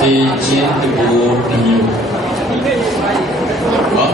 ဒီချင်းတကူနှမျိုးဟော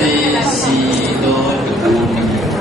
ဒီစီတော့တကူနှမျိုး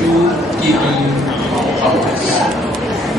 လူကိလီဟောက်စ်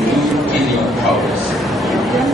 လူကိလီဟောက်စ်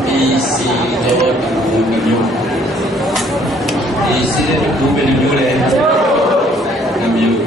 ဒီစီတော့တကူနှမျိုးဒီစီတဲ့တကူဘယ်နှမျိုးလဲနှမျိုး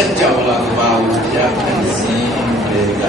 စัจ java လာဘာဝတရားဖန်ဆင်းလေက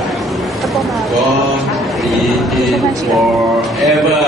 God created forever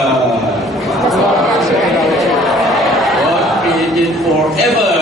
God created forever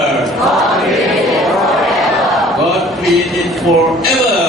God created forever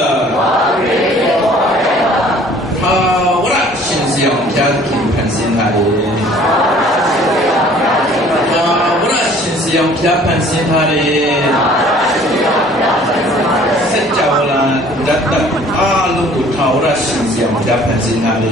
ဟာဝရရှင်စယော လာတတ်တအားလုံးကိုထာဝရရှင်စယောင်ပြတ်ဖန်ဆင်းတာလေ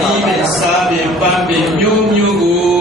ဒီမဲ့စားပင်ပန်းပင်မျိုးမျိုးကို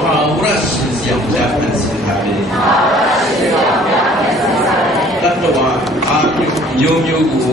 ထာဝရရှင်စယောင်ပြတ်ဖန်ဆင်းတာလေတတ္တဝါအာမျိုးမျိုးကိုထာ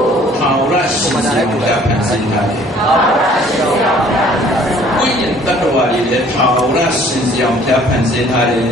ဝ ရရှိစေဘုရားဖန်ဆင်းထားတယ်။ဝိညာဉ်တတ္တဝါတွေလည်းထာဝရရှင်စေအောင်ဘုရားဖန်ဆင်းထားတယ်။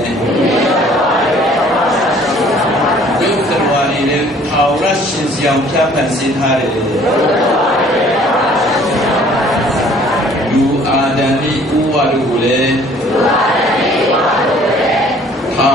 ယုတ်တတ္တဝါတွေလည်းထာဝရရှင်စေအောင်ဘုရားဖန်ဆင်းထားတယ်။လူအာဒံဤဥဝါတို့ကိုလည်းထာ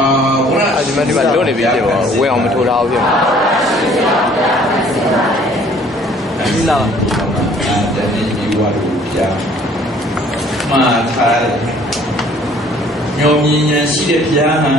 ဝရအဲ့ဒီမှာဒီမှာလွတ်နေပြီဖြစ်ပါဝင်အောင်မထိုးထားဘူးဖြစ်ပါ ဒီလာအာတဏိဒီဝရုပြာမှားထားတယ်ညောမြင်ဉာဏ်ရှိတဲ့ဘုရားဟာ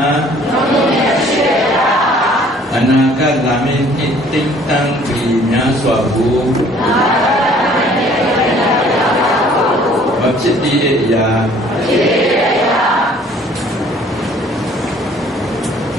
အနာဂတ်လာမင်းနှစ်သိမ့်တန်းပြီးများစွာကိုမဖြစ်တဲ့အရာ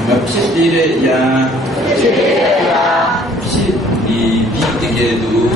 မဖြစ်တဲ့အရာဖြစ် နေပြီးတကယ်လို့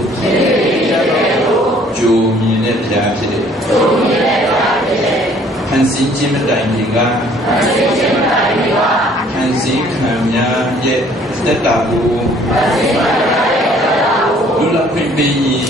ဂျိုမြင်တဲ့ဘုရားဖြစ်တယ်ဖန်ဆင်းခြင်းမတိုင်ခင်ကဖန်ဆင်းခံများရဲ့တက်တာကိုလူလခွင့်ပေးရင်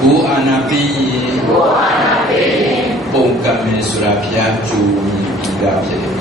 ဘူအာနာပေးရင်ပုံကံမယ်ဆိုတာဘုရားဂျိုမြင်ပြီးတာဖြစ်တယ်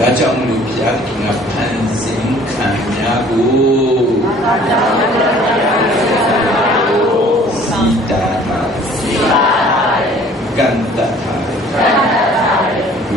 ဒါကြောင့်လူဘုရားခင်ကဖန်ဆင်းခံများကိုစီတာမှာကန္တထာ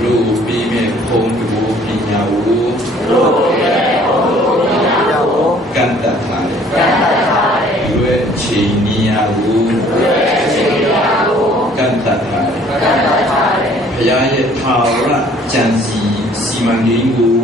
လူပြီးမဲ့ဘုံတူပညာကိုကန္တထာလူရဲ့ချိန်နီယာကိုကန္တထာဘုရားရဲ့ထာဝရကြံစီစီ မံကိန်းကို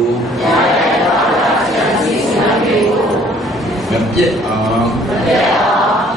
မပြတ်အောင်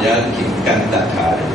ရာကိကန္တထားတယ်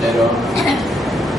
အဲ့တော့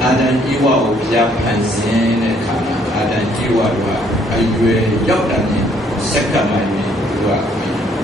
အာဒံဤဝကိုဘုရားဖန်ဆင်းတဲ့အခါမှာအာဒံဤဝကအရွယ်ရောက်တာနဲ့စက္ကမိုင်းနဲ့သူက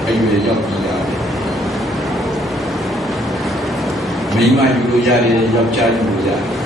အရွယ်ရောက်ပြီးရတယ်မိမယူလို့ရတယ်ယောက်ျားယူလို့ရတယ်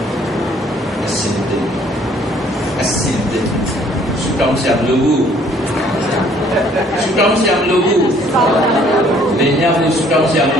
အစင်တင်အစင်တင်စူတောင်းရှာမလို့ဘူးစူတောင်းရှာမလို့ဘူးနေညာဘူးစူတောင်းရှာမ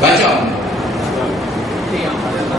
ဘာကြောင့်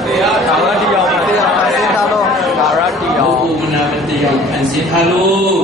တရားဒါရတရားတရားအစင်းထားလို့ဒါရတရားဘုမနာမတရားအစင်းထားလို့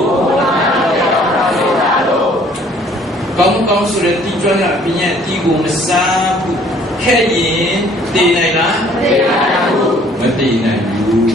ကောင်းကောင်းဆိုတဲ့တီကျွမ်းကပညာတီကိုမစားဘူးခဲ့ရင်တည်နိုင်လားမတည်နိုင်ဘူးမတည်နိုင်ဘူး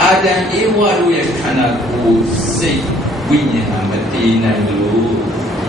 အာဒံဧဝတို့ရဲ့ခန္ဓာကိုယ်စိတ်ဝိညာဉ်ဟာမတည်နိုင်လို့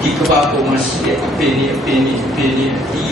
ဒီကဘာပေါ်မှာရှိတဲ့အပင်နဲ့အပင်နဲ့အပင်နဲ့ဒီ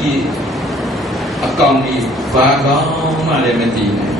အကောင်ကြီးဘာကောင်းမှလည်းမတည်နိုင်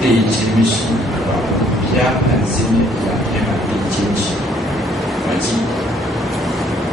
တည်ခြင်းမရှိပါဘူးဘုရားဖန်ဆင်းတဲ့ဘုရားပြန်မှာတည်ခြင်းရှိမကြည့်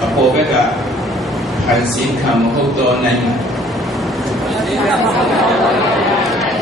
အပေါ်ဘက်ကဖန်ဆင်းခံမဟုတ်တော့နိုင်မှာ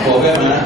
ပေါ်ဘက်မှာ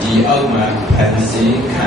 ဒီအောက်မှာဖန်ဆင်းခံ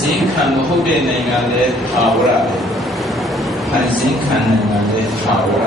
စင်းခံမဟုတ်တဲ့နိုင်ငံလည်းထာဝရဖန်ဆင်းခံနိုင်ငံလည်းထာဝရ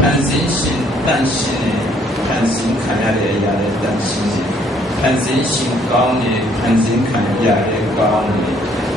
ဖန်ဆင်းရှင်တန်ရှင်နဲ့ဖန်ဆင်းခံရတဲ့အရာလည်းတန်ရှင်ရှင်ဖန်ဆင်းရှင်ကောင်းနဲ့ဖန်ဆင်းခံရတဲ့ကောင်းနဲ့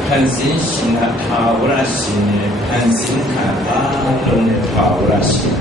ဖန်ဆင်းရှင်ကထာဝရရှင်နဲ့ဖန်ဆင်းခံတာလုံးနဲ့ထာဝရရှင်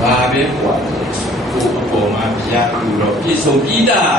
ဘာပဲဟောတယ်ကိုအပေါ်မှာဘုရားကူတော့ပြည့်စုံပြီးသား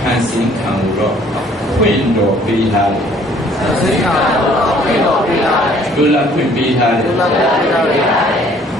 ဖန်ဆင်းခံတော့ခွင့်တော်ပေးထားတယ်လူလာခွင့်ပေးထားတယ်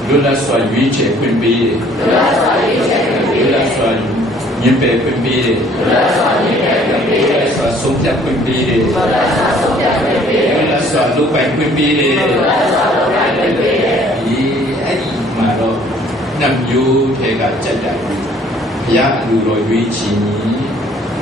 လူလာစွာရွေးချယ်ခွင့်ပေးတယ်လူလာစွာမြင်ပယ်ခွင့်ပေးတယ်လူလာစွာဆုံးဖြတ်ခွင့်ပေးတယ်လူလာစွာလုပ်ပိုင်ခွင့်ပေးတယ်ဒီ နှမျိုးထဲကကြက်ကြဘုရားအလူတော်ရွေးချယ်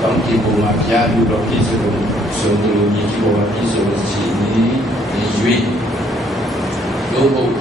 ကောင်းကင်ဘုံမှာဘုရားအလူတော်ပြည့်စုံဆုံးလို့မြေကြီးဘုံမှာပြည့်စုံခြင်းဒီရွေးလို့ဟုတ်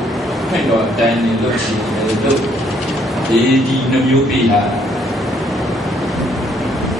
ခွင့်တော်အတိုင်းနဲ့လုပ်ချင်တယ်လို့ဒီဒီနှမျိုးပေးတာ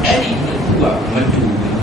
အဲ့ဒီနှစ်ခုကမတူဘူး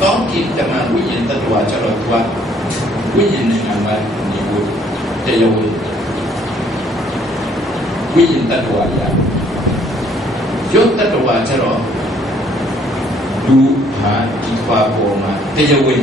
ကောင်းကင်တမန်ဝိညာဉ်တ attva ကျတော့သူကဝိညာဉ်နိုင်ငံမှာနေဖို့တရားဝင် ဝိညာဉ်တ attva ရရုပ်တ attva ကျတော့လူဟာဒီပါပေါ်မှာတရားဝင်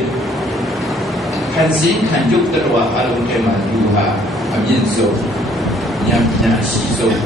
ခံစည်းခံရုပ်တ attva အလုံးထဲမှာလူဟာအမြင့်ဆုံးဉာဏ်ပညာရှိဆုံး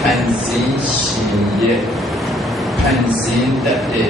ခံစည်းရှင်ရဲ့ခံစည်းတတ်တဲ့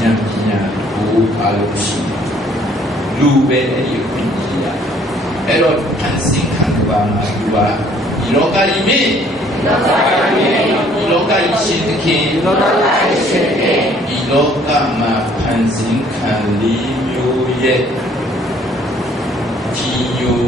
ဉာဏ်ပညာကိုအလုံးရှိလူပဲအဲ့ဒီကိုမြင်ရအဲ့တော့ခံစည်းခံပါမှာလူပါဒီ လောကကြီးမြင့်ဒီလောကကြီးရှင်သခင်ဒီလောကကြီးရှင်သခင်ဒီလောကမှာခံစည်းခံလေးမျိုးရဲ့ကြီးညို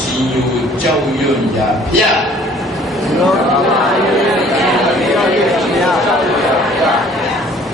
ကြီးညိုကြောက်ရွံ့ရာဖျက်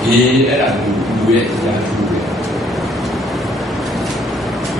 ဒီအဲ့ဒါလူလူရဲ့ရာထူးပဲ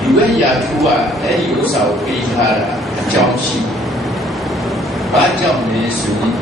လူရဲ့ရာထူးကအဲ့ဒီဥစ္စာကိုပေးထားတာအကြောင်းရှိ ဘာကြောင့်လဲဆိုရင်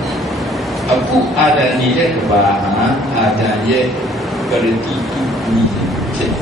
အခုအာဒံနေတဲ့ကဘာဟာအာဒံရဲ့ကရတိတုမိဖြစ်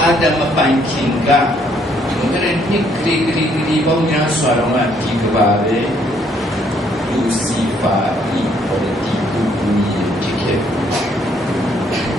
အာဒံမပိုင်ခင်ကငရနှစ်ခရီခရီခရီပေါင်းများစွာတော့မှဒီကဘာပဲလူစီပါဤပေါ်တိတုမိဖြစ်ခဲ့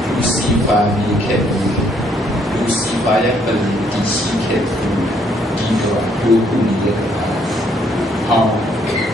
လူစီပါမိခဲ့လူစီပါရဲ့ပလင်တိရှိခဲ့ဒီတော့ဒုခုနေတဲ့ကဘာ ဟော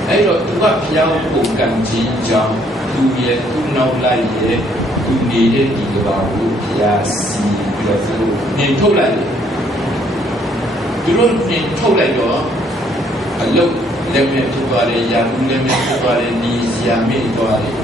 အဲ့တော့သူကဖျောင်းပုံကံခြင်းကြောင့်သူရဲ့သူနောက်လိုက်ရဲ့သူနေတဲ့ဒီကဘာကိုဖျားစီပြီးတော့သူနေထုတ်လိုက်တယ်သူတို့နေထုတ်လိုက်တော့အလုတ်လည်းမြတ်ဖြစ်သွားတယ်ရာဘူးလည်းမြတ်ဖြစ်သွားတယ်ဒီဇာမိသွားတယ်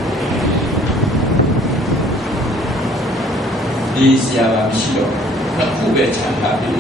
ဒီဇာပါမရှိတော့တစ်ခုပဲခြံထားပြီ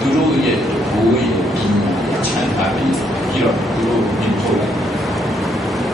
သူတို့ရဲ့ဘိုးရဲ့ပ ညာခြံထားပြီပြီးတော့သူတို့နေထုတ်လိုက်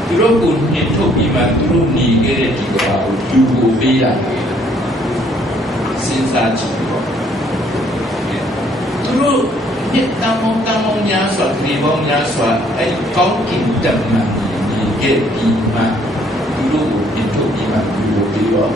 သူတို့ကိုနေထုတ်ပြီးမှသူတို့နေခဲ့တဲ့ဒီကွာကိုသူကိုပေးရစဉ်းစားကြည့်တော့သူတို့နှစ်တမောင်းတမောင်းများစွာခရီးပေါင်းများစွာအဲ့ကောင်းကင်တမန်နေခဲ့ပြီးမှသူတို့ကိုနေထုတ်ပြီးမှသူကိုပေးတော့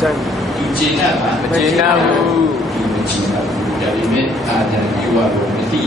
ကျန်ဒီကျင်တာပါမကျေနပ်ဘူးဒီမကျင်တာဘူး ဒါပေမဲ့အာဒံဒီဝါရောမတိ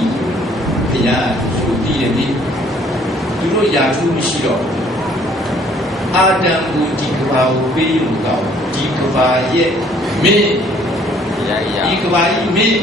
ဘုရားသူတည်ရည်သူတို့ယာထုမရှိတော့အာဒံကိုဒီကဘာကိုပေးလို့တော့ဒီကဘာရဲ့မင်းရာရာဤကဘာဤမိဤ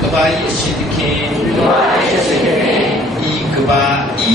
ကဘာဤအရှိတခင်ဤကဘာဤ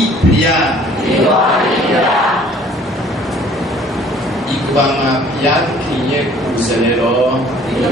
ဖျားဤကဘာမှာဖျားခင်ရဲ့ကိုယ်စလဲတော်ဒီလူ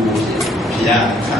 ကိုဖျားခံ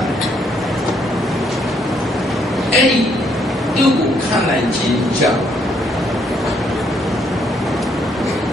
အဲ့ဒီသူ့ကိုခံနိုင်ခြင်းကြောင့်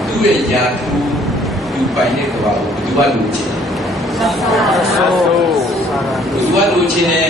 သူ့ရဲ့ယာသူသူပိုင်တဲ့ကဘာကိုသူကလူချင်ဆိုသာရသူကလူချင်တယ်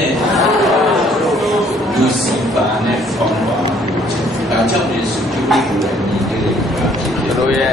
လူစီပါနဲ့ဖောင်းပါလူချင်ဒါကြောင့်လေစု ကျုပ်ကိုလည်းညီတယ်ကဖြစ်ဖြစ်တို့ရဲ့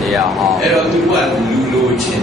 နေရာဟောအဲ့တော့သူကလူလိုချင်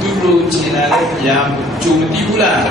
သူလိုချင်တာလည်းဗျာကြိုတိဘူးလား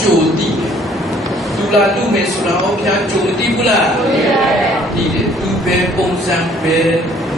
ကြိုတိသူလာလူမယ်ဆိုတာဟောဗျာကြိုတိဘူးလားဒီလေသူပဲပုံစံပဲ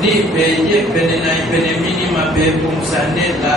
နေပဲရဲ့ပဲနေနိုင်ပဲနေမိနိမပဲပုံစံနဲ့လာ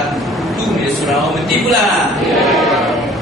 လူမယ်ဆိုတာဟောမတိဘူးလား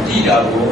တိတာကို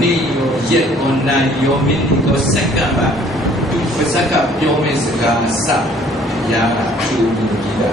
နေရောရက်ကွန်နိုင်ရောမိနိကိုစက္ကန့်ပါ သူဖစကပြောမယ့်စကားအစရာကျိုးပြီးတာ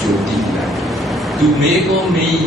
ကျိုးတိတာသူမေကိုမေး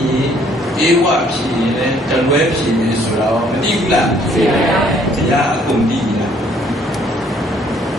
ရင်ဧဝဖြစ်ရင်လည်းတလွဲဖြစ်ရင်ဆိုတာဟောမတိဘူးလားသိပါပါတရားအကုန်တိတာ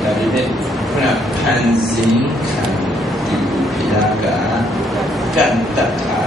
ဒါပေမဲ့ခုနဖန်ဆင်းခံဒီဘုရားကကန့်တတ်တာ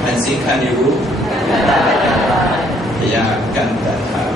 ဖန်ဆင်းခံဒီကိုဘုရားကန့်တတ်တာ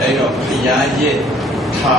အဲ့တော့ဘုရားရဲ့သာ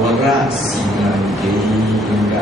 ဝရစီမံကိန်းက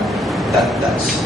တတ်တတ်ရှိ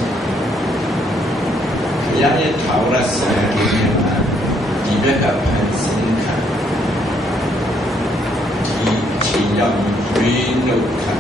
ဘုရားရဲ့သာဝရစီမံကိန်းမှာဒီဘက်ကဖန်ဆင်းခံဒီချိန်ရောက်ရွေးနှုတ်ခံ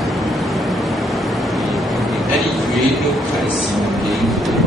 အဲ့ဒီရွေးနှုတ်ခံစီမံကိန်းကို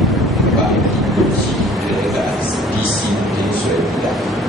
ဘာလို့ရှိတယ်ကဒီစီမံကိန်းဆွဲပြတာ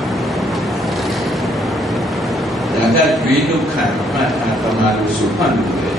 ဒါကရွေးလို့ခံမှတ်တာပမာလို့ဆိုမှတ်လို့လေ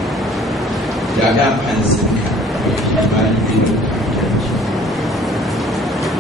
ဒါကဖန်ဆင်းခံဒီမှာရွေးလို့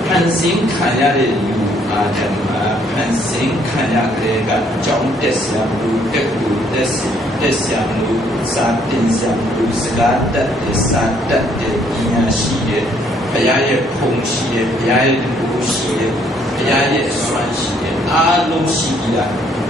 ဖန်ဆင်းခံရတဲ့လူအာတမဖန်ဆင်းခံရတဲ့ကကြောင်းတက်ဆရာလူတက်လူတက်ဆတက်ဆရာလူစာတင်ဆရာလူစကားတက်တဲ့စာတက်တဲ့ဉာဏ်ရှိတဲ့ဘုရားရဲ့ဖုံရှိတဲ့ဘုရားရဲ့လူရှိတဲ့ဘုရားရဲ့ဆွမ်းရှိတဲ့အားလုံးရှိကြတာဆူ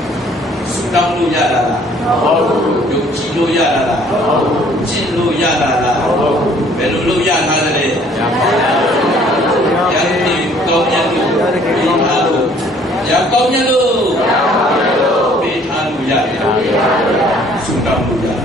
တောင်းလို့ရတာလားဟုတ်ဘူးယုံကြည်လို့ရတာလားဟုတ်ဘူးကျင့်လို့ရတာလားဟုတ်ဘူးဘယ်လိုလုပ်ရတာလဲရပါဘူးရတဲ့ကောင်းမြတ်လို့ပေးထားလို့ရကောင်းမြတ်လို့ရပါဘူးပေးထားလို့ရတယ်ဆူတောင်းလို့ရတယ်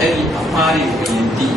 အဲ့ဒီအမှားတွေကိုယဉ်တည်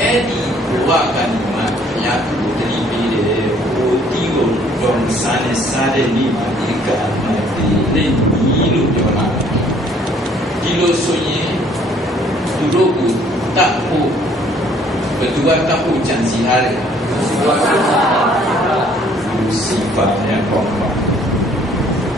အဲ့ဒီဘဝကနေမှဘုရားကိုတတိပေးတယ်ဟိုတီးကိုတော်စားနဲ့စားတဲ့နေ့မှာဒီကံမှာ ဒီနေ့မီလို့ပြောတာဒီလိုဆိုရင်သူတို့ကိုတတ်ဖို့ဘယ်သူကတတ်ဖို့ကြံစီထားတယ်လူစီပါနဲ့ပေါ့ပါ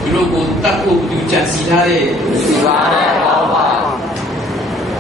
သူတို့ကိုတတ်ဖို့သူကြံစီထားတယ်ဒီပါနဲ့ပေါ့ပါ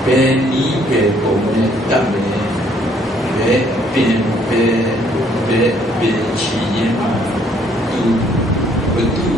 ဘယ်နီးဘယ်ပုံနဲ့တတ်မယ်ဘယ်ပင်ဘယ်ဘယ်ပင်ချီရင်မှာသူ ဘသူ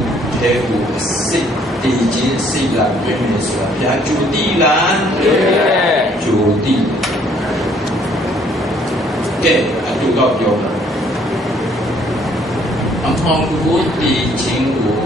တဲကိုစိတ်တည်ခြင်းစိတ်လာပြည့်မယ်ဆိုတာဗျာဂျူတီလားဒီရဲ့ဂျူတီကဲအတူတော့ပြောတာအဖောင်ကိုတည်ခြင်းကို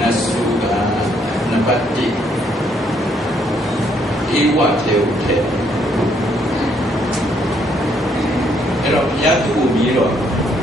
နတ်စုကနံပါတ်1ဧဝတေဥထေအဲ့တော့ဘုရားသူ့ကိုမြည်တော့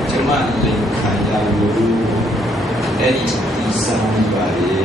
ကျမလင်ခံရလို့ အဲ့ဒီဒီဆောင်ပါလေ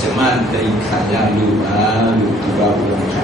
ကျမတိတ်ခံရလို့ပါလို့သူကပြောတာ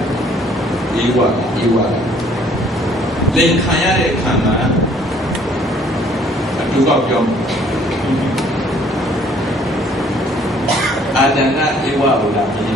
ဧဝဧဝလင်ခံရတဲ့ခံမှာအတူကပြောအာဒနာဧဝဘုရားဒီ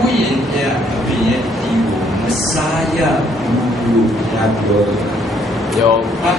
ဥယျာဉ်ပြအပြင်ရဲ့ဒီကိုမစားရဘူးလို့ဘုရားပြောတယ်ယောဟာ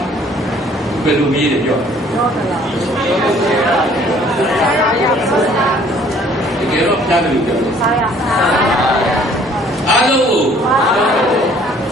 ဘယ်လိုမြည်တယ်ပြောတကယ် Halo.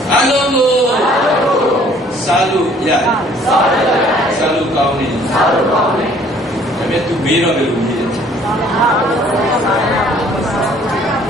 Halo. Halo. Salu ya. Salu. Salu kau ni. Salu kau ni. Kami tu bina dulu ni.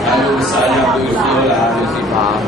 Salu saya tu dia lah si pam.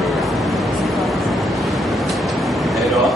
Hello.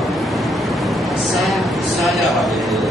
Saya saya apa?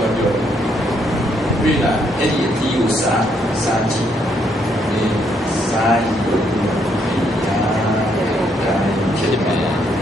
ဘယ်လိုပြောပြီးလားအဲ့ဒီအတီးကိုစားစားကြည့်အဲစားရည်ကိုဒါဒါဖြစ်တယ်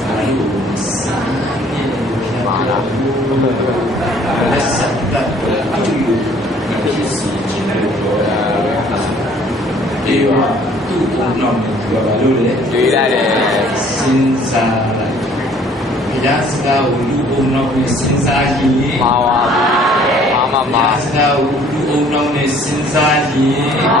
တော်ကိုစဉ်းစားရင်မာဝါမာမဘုမာရားစကားကိုလူဘုံတော်နဲ့စဉ်းစားရင်မာ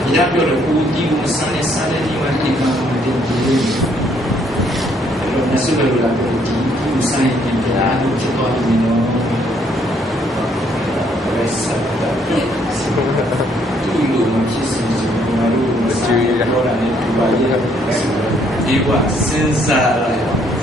ဘုရားပြောတယ်ကိုဒီကိုစတဲ့စတဲ့ဒီမှာဒီမှာဒီဒီအဲ့တော့မဆုရလာဒီဒီကိုဆိုင်ပြန်ပြားလို့ချက်တော်နေတော့ဘယ် ဆက်တာဒီလိုမှဖြစ်စီစီဘာလို့မဆွေးရတော့လည်းဒီပါရဲ့ဒီကစဉ်းစားလိုက်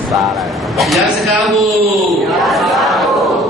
စားလိုက်ဘုရားစကားကို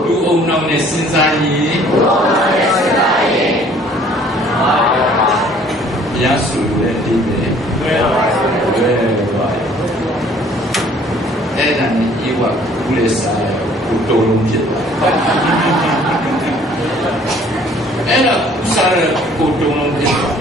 လူအောင်နောင်နဲ့စဉ်းစားရင်ဘုရားဆိုတဲ့ဒီပဲဘယ်ပါဘယ်ပါအဲ့ဒါနဲ့ဤဝကူလေစားရကိုတော်လုံးဖြစ်သွား အဲ့ဒါကူစားရကိုတော်လုံးဖြစ်သွား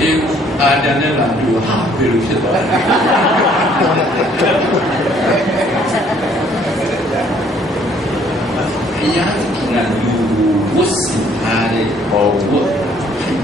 အေးအာဒန်နဲ့လာပြီးဟာဘယ်လိုဖြစ်သွားလဲဘုရားကလူဝတ်စီထားတဲ့ဘဝဘု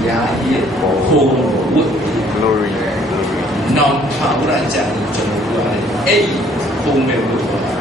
ရားရဲ့ဘုံဝတ် glory နောင်ထာဝရကြံကျွန်တော်ပြောရတယ်အဲ့ဒီဘုံမဲ့ဘုရား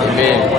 အမေအဲ့ဒီဘုံ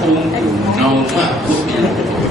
ကိုနောင်မှဘုရား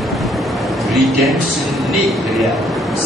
redemption နေ့ကလေး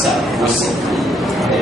စာဝတ်စီ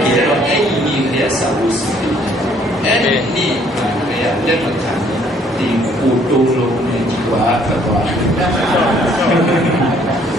ဒီတော့အဲ့ဒီနေ့ကလေးစာဝတ်စီအဲ့ဒီနေ့ကလေးလက်မခံဒီကိုတုံးလုံးနဲ့ဒီကွာဖတ်သွားတယ်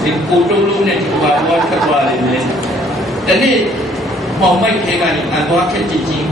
ဒီကိုတုံးလုံးနဲ့ဒီကွာဝါဖတ်သွားတယ်လေဒီနေ့မောင်မိုက်ခဲကနေအသွားခက်ကြည့်ချင်း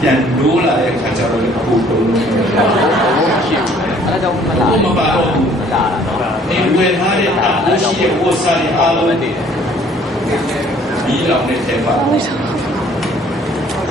ပြန်လို့လာတဲ့ခါကျတော့ကိုတုံးလုံးနဲ့ အဲ့ဒါကြောင့်မလာဘုမပါတော့ဘူးမလာတာနော်ဒီဝယ်ထားတဲ့တာလို့ရှိရဲ့ဝတ်စားတဲ့အားလုံးဒီလောင်နဲ့ထဲပါ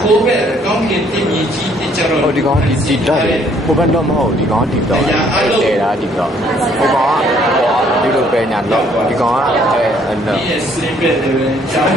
ခိုးပဲကောင်းကင်တင်ကြီးကြီးတကြတော့ဟိုဒီကောင်ဒီဒီတော့လေဟိုဘက်တော့မဟုတ်ဒီကောင်ဒီတော့တဲတာဒီတော့ဟိုကောင်ကဒီလိုပဲညာတော့ဒီကောင်ကအဲအဲ့ဒီရဲ့စလင်းပဲတယ်ကျောင်း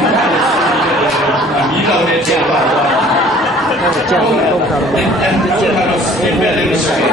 ဒီလောင်နဲ့ထဲပါတော့ကျန်တော့ကတော့အဲ့ဒါကျတော့စလင်းပဲတယ်ရှိတယ်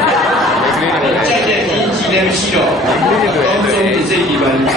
ကြက်တဲ့ကြီးကြီးလည်းမရှိတော့ဘူးကောင်းဆုံးဒီစိတ်ကြီးပါလိမ့်မယ်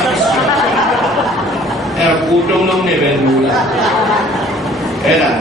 အဲ့ကိုတုံးလုံးနဲ့ပဲလို့လားအဲ့ဒါ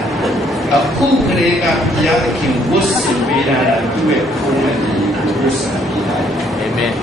အခုကလေးကဘုရားသခင်ဝတ်ဆင်ပေးတာသူ့ရဲ့ဘုံနဲ့ဒီဝတ်ဆင်ပေးတာအာမင်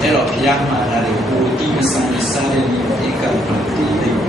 အဲ့တော့ဘုရားမှာလည်းဟိုဒီမဆန်စားတဲ့ဒီဧကပတိလေး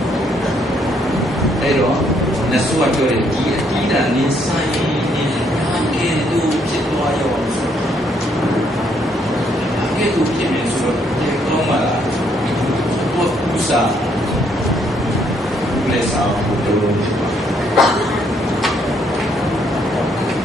အဲ့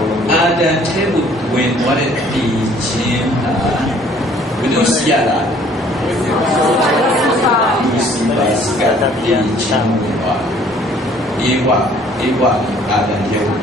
အာဒံကအလေးမြေအာဒံကရွေးချယ်စီဖြစ်လို့အခုလေဆိုတော့ချစ်ဆုံးချစ်ချစ်ဆိုအဲ့တဲ့တော့စားဒါမဆိုင်ရင်လမ်းခွဲရအာမဆိုင်ရင်လမ်းခွဲရအဲ့တော့ကိုယ့်ရဲ့ချစ်သူကကျွေးတော့စားရတော့ချစ်သူကျွေးတော့သူစားလုံးလုံးရအာဒံနဲ့ဒီပါတော့လုံးအာဒံထဲကိုဝင်သွားတဲ့ဒီချင်းဟာဘယ်လိုစီရလားဒီစီပါစကတပြန်ချမ်းဝင်သွားဧဝဧဝအာဒံရဲ့ဝင်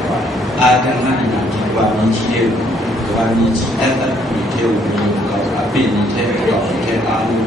အာဒံကဒီဒီဝါမြင့်ကြီးရဲ့ဝါမြင့်ကြီးအဲ့ဒါဒီထဲကိုမြင်တော့အပိနိထဲတော့ထဲအားလုံး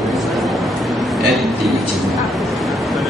အဲ့ဒီဒီချင်း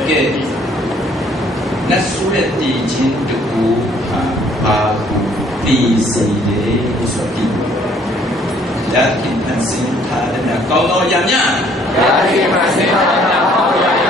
ကဲနတ်ဆိုတဲ့ဒီချင်းတူဟာဘာကို ဒီစီလေဆိုပြီးလက်ခင်အစင်ထားတဲ့ကောင်းသောရမြတ်ရာဇီမစင်ပါနာဟောရရ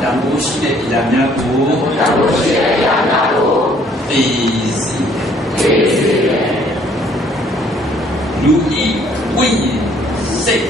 တန်ဖိုးရှိတဲ့ရမြတ်ကိုတန်ဖိုးရှိတဲ့ရမြတ်ကိုသိစီသိစီလူဤဝိညာဉ်စိတ်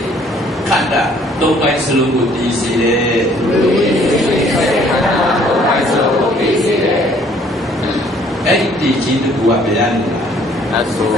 ခန္ဓာသုံးပိုင်းစလုံးကိုတည်စေတယ်လူဤစိတ်ခန္ဓာသုံးပိုင်းစလုံးကိုတည်စေတယ် အဲ့ဒီတည်ခြင်းတကူကဘယ်ရနေတာနတ်ဆိုန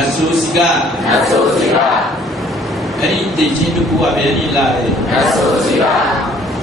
တ်ဆိုစီကနတ်ဆိုစီကအဲ့ဒီတည်ခြင်းတကူကဘယ်နေလာလဲနတ်ဆိုစီက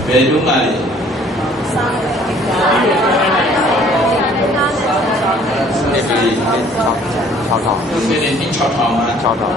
ဘယ်တော့မှလဲအဲ့ဒီ6ထောင်ဒီနေ့ဒီ6ထောင်မှာ6ထောင်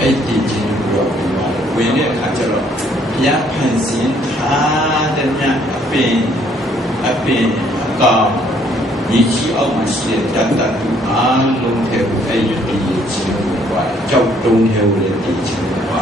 အဲ့ဒီချင်းကိုတော့ဝင်တဲ့အခါကျတော့ဘုရားဖန်ဆင်းထားတဲ့မြတ်အပင် အပင်အကောင်ညီကြီးအောင်မှရှိတဲ့တတ်တတ်အားလုံးထဲကိုအဲ့ဒီဒီချင်းကိုပါကြောက်တုံးထဲကိုလည်းဒီချင်းကိုပါ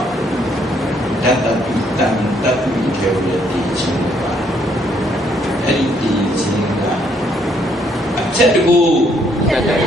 တတ်တတ်တန်တတ်ပြီးထဲကိုလည်းဒီချင်းကိုပါအဲ့ဒီဒီချင်းကအချက်တကူတက်တယ်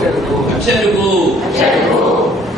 ဆက်ကိုအချက်တကူအချက်တကူ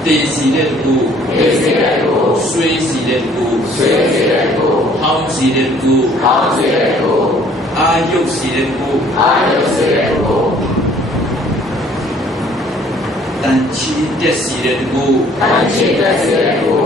တည်စီတဲ့တကူတည်စီတဲ့တကူဆွေးစီတဲ့တကူဆွေးစီတဲ့တကူဟောင်းစီတဲ့တကူဟောင်းစီတဲ့တကူ အာယုတ်စီတဲ့တကူအာယုတ်စီတဲ့တကူတန်ချီတက်စီတဲ့တကူတန်ချီတက်စီတဲ့တကူ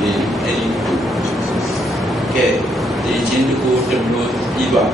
ဒီအဲ့ဒီကဲဒီချင်းတကူတမျိုးပြီးပါ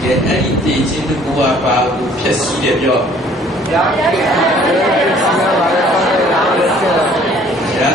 ကဲအဲ့ဒီဒီချင်းတကူကပါကိုဖြည့်စီတယ်ပြောရ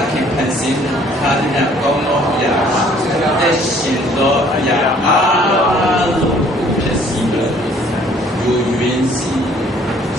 ခင်ဖန်ဆင်းထားတဲ့ကောင်းသောအရာတဲ့ရှင်သောအရာအားလုံးကိုဖြစ်စီလို့ ယူရင်းစီ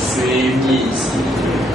ဆွေးမြေ့စီ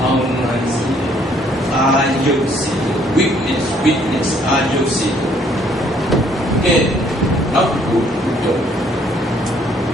အောင်နန်စီအာယုစီ witness witness အာယုစီကဲနောက်တစ်ခုတော့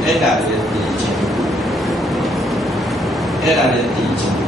အဲ့ဒါလည်းဒီချင်းအဲ့ဒါလည်းဒီချင်း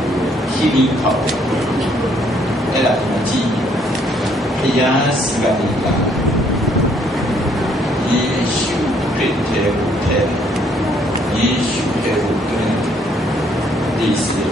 ခီးပြီးပေါ့အဲ့ဒါကိုကြည့်ဘုရားစီကတိကယေရှုခရစ်ရဲ့ဘုရား ယေရှုရဲ့ဘုရားဒီစီ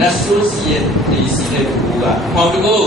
နတ်ဆိုစီရဲ့ဒီစီရဲ့ဘုရားဟောတကူ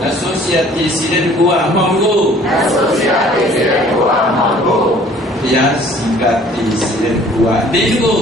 နတ်ဆိုစီရဲ့ဒီစီရဲ့ဘုရားဟောတကူနတ်ဆိုစီရဲ့ဒီစီရဲ့ဘုရားဟောတကူဘုရားစီကဒီစီရဲ့ဘုရားဒီတကူ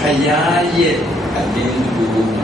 ဖယားရဲ့အလင်းဘူမှာ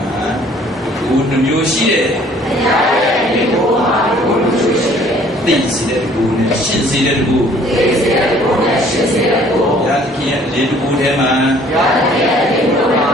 ဘူနှမျိုးရှိတယ်ဖယားရဲ့အလင်းဘူမှာဘူနှမျိုးရှိတယ်သိစီတဲ့ဘူနဲ့ရှင်းစီတဲ့ဘူသိစီတဲ့ဘူနဲ့ရှင်းစီတဲ့ဘူရာသခင်ရဲ့အလင်းဘူထဲမှာရာသခင်ရဲ့အလင်းဘူမှာ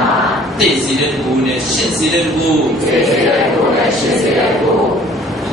သိစီတဲ့ဘူနဲ့ရှင်းစီတဲ့ဘူသိစီတဲ့ဘူနဲ့ရှင်းစီတဲ့ဘူ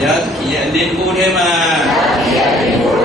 ရာသခင်ရဲ့အလင်းဘူထဲမှာရာသခင်ရဲ့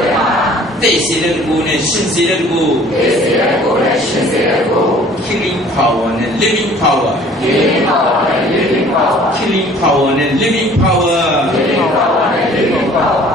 အလင်းဘူထဲမှာသိစီတဲ့ဘူနဲ့ရှင်းစီတဲ့ဘူ killing power and living power living power and living power killing power and living power living power and living power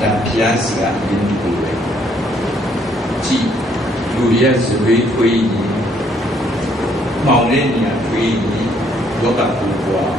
ဒါဖျားစကားမြင်ကိုပဲကြည့်လူရဲ့စပေးခွေးကြီးမောင်တဲ့နေရာခွေးကြီးလောကပူပွား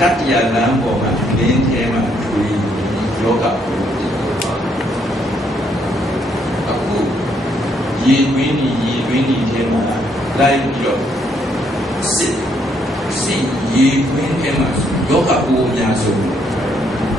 ကတ္တရာလမ်းပေါ်မှာလင်းထဲမှာခွေးကြီးလောကပူပွားအခု ရေတွင်းကြီးရေတွင်းကြီးထဲမှာလိုက်ပြီးတော့စစ်စစ်ရေတွင်းထဲမှာယောဂပူအများဆုံး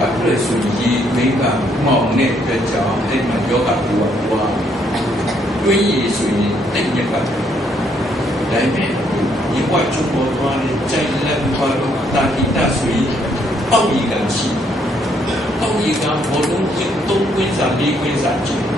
အခုလည်းဆိုရေတွင်းကမောင်တဲ့အတွက်ကြောင့်အဲ့မှာယောဂပူကပွားတွင်းရေဆိုရင်တိတ်မြက်ပါဒါပေမဲ့ဒီဘဝချုံပေါ်သွားတဲ့ใจလက်ပါတော့တာတိတဆိုရင်ပေါ့ကြီးကရှိပေါ့ကြီးကဘောလုံးကျတုံးကွင်းစာလေးကွင်းစာကျ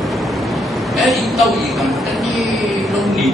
အဲ့ဒီတော့ကြီးကတနည်းလုံးနေ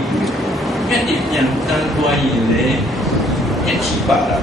မြတ်ဒီပြန်တန်းသွားရင်လေအချီပါတာ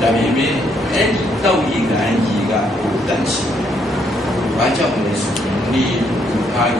ဒါပေမဲ့အဲ့ဒီတော့ကြီးကကြီးကဟိုတန်ချီဘာကြောင့်လဲဆိုရင်ဒီအား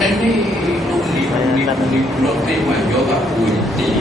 တနည်းလုံးနေနေနေလို့ပြမယောဂပူတည်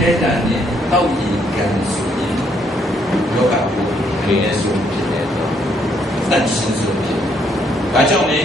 အဲ့ဒါနဲ့တော့ကြီးကဆိုရင်ယောဂပူနေနေဆိုဖြစ်တယ်တော့တန်ချီဆိုဖြစ်ဘာကြောင့်လဲ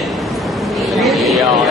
ရောင်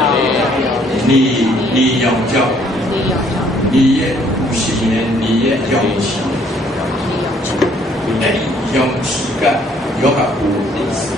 နေနေရောင်ကြောက်နေရဲ့ဥရှိနဲ့နေရဲ့ရောင်ချီအဲ့ဒီရောင်ချီကယောဂကိုသိစေ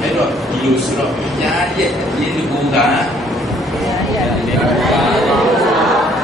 အဲ့တော့ဒီလိုဆိုတော့ညာရဲ့အရင်ကူက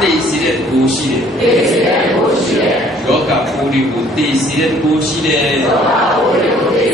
သိစေတဲ့ကိုရှိတယ်သိစေတဲ့ကိုရှိတယ်ယောဂကိုဒီကိုသိစေတဲ့ကိုရှိတယ်ယောဂကိုဒီကိုသိ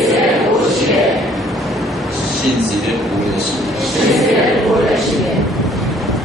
ရှင်စေတဲ့ကိုလည်းရှိတယ်ရှင်စေတဲ့ကိုလည်းရှိတယ်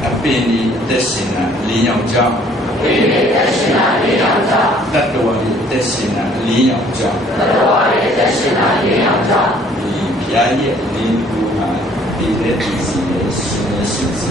အပင်ဒီသက်ရှင်တာ၄ယောက်ကြောင့်အပင်ဒီသက်ရှင်တာ၄ယောက်ကြောင့်တတ္တဝါဒီသက်ရှင်တာ၄ယောက်ကြောင့်တတ္တဝါဒီသက်ရှင်တာ၄ယောက်ကြောင့်ဒီဘုရားရဲ့အလင်းကိုဟာဒီတဲ့ဒီစီရဲ့ရှင်ရဲ့ရှင်စီ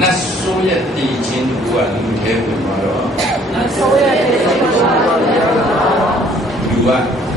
နတ်ဆိုရဲ့တည်ခြင်းကလူထဲဝင်มาတော့နတ်ဆိုရဲ့တည်ခြင်းကလူကတ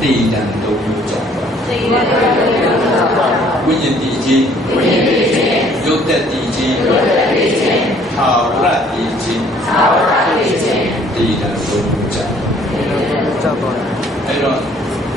ည်တံတုံးမျိုးကြောင့်ပါတည်တံတုံးမျိုးကြောင့်ပါဝိညာဉ်တည်ခြင်းဝိညာဉ်တည်ခြင်းရုပ်သက်တည်ခြင်းရုပ်သက်တည်ခြင်းသာဝရတည်ခြင်းသာဝရတည်ခြင်းတည်တံတုံးမျိုးကြောင့်ကြောင့်ပါအဲ့တော့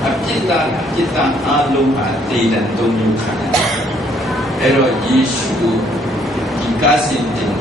အပြစ်တာအပြစ်တာအလုံးဟာတည်တံတုံးမျိုးခံရတယ်အဲ့တော့ယေရှုဒီကားစင်တင်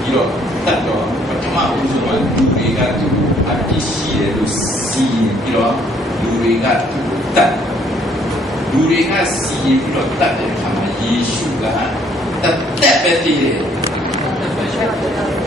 ပြီးတော့တတ်တော့ပထမဦးဆုံးကလူတွေကသူ အပြစ်ရှိတယ်လို့စီရင်ပြီးတော့လူတွေကသူတတ်လူတွေကစီရင်ပြီးတော့တတ်တဲ့အခါမှာယေရှုကတတ်တဲ့ပဲတည်တယ်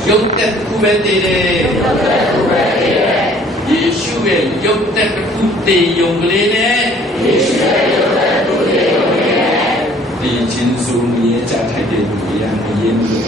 ရုပ်တဲ့ခုပဲတည်တယ်ရုပ်တဲ့ခုပဲတည်တယ်ယေရှုရဲ့ရုပ်တဲ့ခုတည်ယုံကလေးနဲ့ယေရှုရဲ့ရုပ်တဲ့ခုတည်ယုံကလေးနဲ့ဒီချင်းစုံရဲ့ကြထိုက်တဲ့လူတွေကမရင်းလို့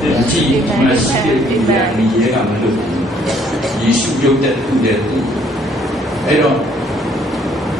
ဒီကြည့်မရှိတဲ့လူတွေကမရဲကမလို့ ယေရှုရုပ်တဲ့ခုတဲ့သူအဲ့တော့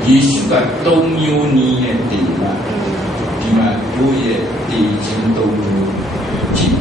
ယေရှုကသုံးမျိုးနည်းနဲ့တည်မှာဒီမှာတို့ရဲ့တည်ခြင်းသုံးမျိုးကြည့်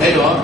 အဲ့တော့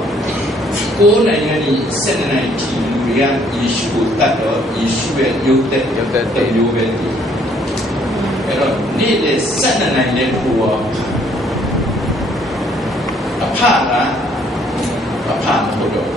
ကိုယ်နိုင်ငံကြီးဆက်နိုင်ကြည့်လူတွေကယေရှုကိုတတ်တော့ယေရှုရဲ့ရုပ်တဲ့ရုပ်တဲ့တဲ့မျိုးပဲတည်အဲ့တော့နေ့လေဆက်နိုင်တဲ့ကိုရောအဖကအဖမဟုတ်တော့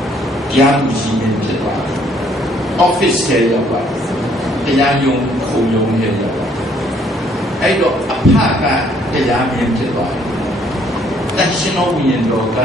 ကြားမှုရှိနေဖြစ်သွားတယ် office ထဲရောက်ပါတရားယုံခုံယုံထဲရောက်ပါအဲ့တော့အဖကတရားမြင်ဖြစ်သွားတယ်တရှင်တော်ဝိညာဉ်တော်က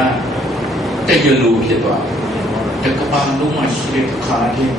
တရားလိုဖြစ်သွားတယ်တကဘာလုံးမှာရှိတဲ့ခါတည်း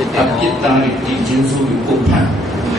အပြစ်သားရဲ့ဒီကျင်းစုကိုပုံဖန်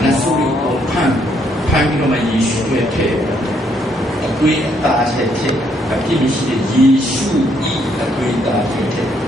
နတ်စုကိုပုံဖန်ဖန်ပြီးတော့မှယေရှုရဲ့ထဲအသွေးအသားချက်ဖြစ်အပြစ်မရှိတဲ့ယေရှုဤအသွေးအသားချက်ဖြစ်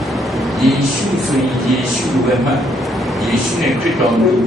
ယေရှုဆိုရင်ယေရှုလိုပဲမှယေရှုနဲ့ခရစ်တော်တို့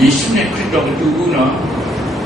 ယေရှုနဲ့ခရစ်တော်တို့နော်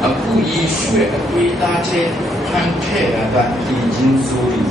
အခုယေရှုရဲ့အသွေးအသားချက်ဖန်ခဲ့တာကဒီကျင်းဆိုပြီး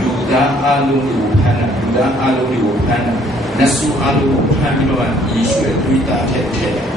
လူသားအလုံးကိုဖန်တာလူသားအလုံးကိုဖန်တာနတ်စုအလုံးကိုဖန်ပြီးတော့ယေရှုရဲ့သွေးသားချက်ထည့်တယ်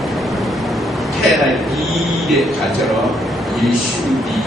ထည့်လိုက်ပြီးတဲ့အခါကျတော့ယေရှုဒီ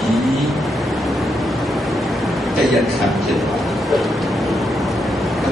တရားခံဖြစ်သွားတယ်အ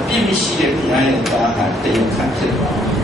ပြစ်မရှိတဲ့ဘုရားရဲ့သားဟာတရားခံဖြစ်သွားတယ်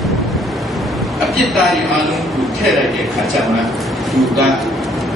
အပြစ်သားရဲ့အလုံးကိုထည့်လိုက်တဲ့အခါကျမှလူသားဒီ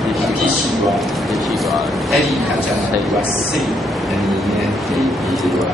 အပြစ်ရှိသွားတယ်ရှိသွားတယ်အဲ့ဒီခါကျမှဒီကစိတ်အနေနဲ့ဒီဒီလိုပါ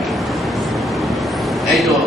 အဲ့တော့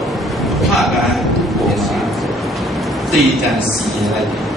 ဖကသူ့ပုံမှာတေတန်စီရင်လိုက်တယ်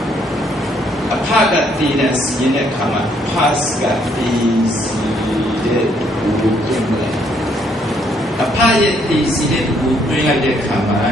အဖကတေတန်စီရင်တဲ့ခါမှာဖစကတေစီတဲ့ဘူကင်းလဲ အဖရဲ့တေစီတဲ့ဘူတွင်းလိုက်တဲ့ခါမှာ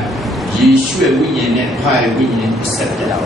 ယေရှုရဲ့ဝိညာဉ်နဲ့ဖရဲ့ဝိညာဉ်ဆက်တက်လာ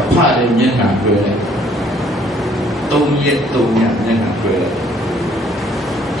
အဖရဲ့မျက်နှာတွေ့တယ်သုံးရက်သုံးညမျက်နှာတွေ့တယ်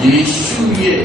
ယေရှုရဲ့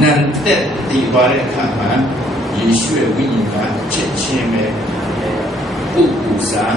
နံတက်ဒီပါတဲ့အခါမှာယေရှုရဲ့ဝိညာဉ်ကချက်ချင်းပဲပုဂ္ဂိုလ်စား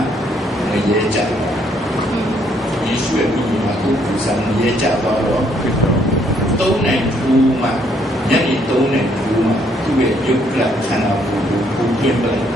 မရဲကြဘူးယေရှုရဲ့ဝိညာဉ်ကပုဂ္ဂိုလ်စားမရဲကြတော့ သုံးနိုင်ဘူးမှညနေသုံးနိုင်ဘူးမှသူ့ရဲ့ယုတ်ကလခန္ဓာကိုယ်ကိုပူပြင်းပလိုက်ဒါ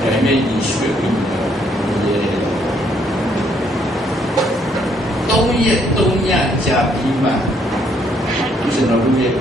ပေမဲ့ယေရှုရဲ့ဝိညာဉ်ကမရဲတော့သုံးရက်သုံးညကြာပြီးမှကျွန်တော်တို့ရဲ့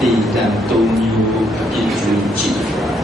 တည်တံသုံးမျိုးအပြည့်စုံကြည့်သွား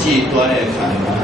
ကြည့်သွားတဲ့အခါမှာ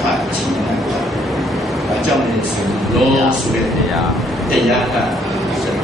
ဖတ်ကြည့်နေတာ။အကြောင်းနဲ့ဆိုလောဆိုတဲ့တရားတရားက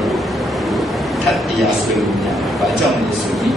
ကျွန်တော်တို့ထပ်တရားဆိုလို့ည။အကြောင်းနဲ့ဆိုရင်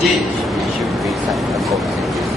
ဒီယေရှုခရစ်တော်အကုန်လုံးကိစ္စ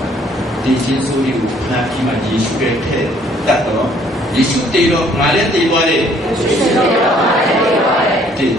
ဒီချင်းဆိုရီကိုဖန်ပြီးမှယေရှုရဲ့ထဲတတ်တော့ယေရှုတည်တော့ငါလည်းတည်သွားတယ်ယေရှုတည်တော့ငါလည်းတည်သွားတယ်တည်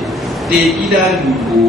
တည်ပြီးသားလူကို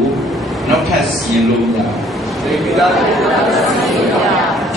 နောက်ထပ်စီရင်လို့မရဘူးတည်ပြီးသားလူကိုနောက်ထပ်စီရင်ရ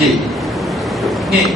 တည်နှစ်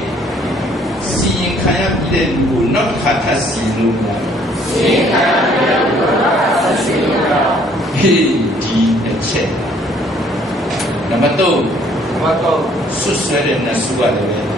စီရင်ခံရပြီးတဲ့လူကိုနောက်ခါထပ်စီလို့မရဘူးစီရင်ခံရပြီးတဲ့လူကို နောက်ခါထပ်စီလို့မရဘူးဟေးဒီအချက်နံပါတ်3နံပါတ်3ဆွဆွဲတဲ့နတ်စုကလည်း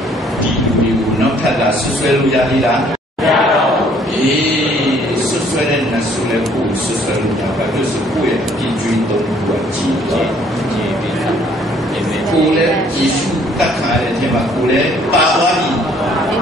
ဒီလူတွေကိုနောက်ထပ်လာဆွဆွဲလို့ရသေးလားမရပါဘူးအေးဆွဆွဲတဲ့နတ်စုလည်းကိုဆွဆွဲလို့ရပါလို့ဆိုကိုယ့်ရဲ့ဒီကျွေးတော့ကိုကြည့်တယ်ကြည့်ပြီးတာကိုလည်းယေရှုတတ်ခါတဲ့ထဲမှာကိုလည်းပါသွားပြီ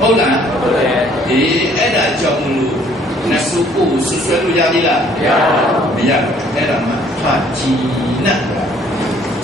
ဟုတ်လားဟုတ်တယ်ဒီအဲ့ဒါကြောင့်မလို့ နတ်စုကိုဆွဆွဲလို့ရသေးလားမရပါဘူးမရဘူးအဲ့ဒါမှဖာကြည်နတ်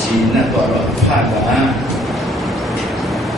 ကြည်နတ်တော့ဖာက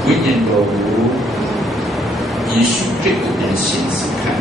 ဝိညာဉ်တော်ကိုယေရှုခရစ်ကိုပြန်ရှင်းစခံ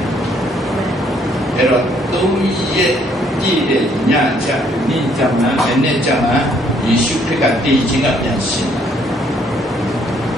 အဲ့တော့သုံးရက်ပြည့်တဲ့ညချနေ့ကြမှာမနေ့ကြမှာယေရှုခရစ်ကတည်ခြင်းကပြန်ရှင်းတာ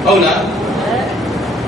ဟုတ်လား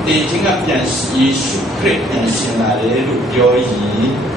တည်ခြင်းကပြန်ယေရှုခရစ်ပြန်ရှင်းလာတယ်လို့ပြောရင်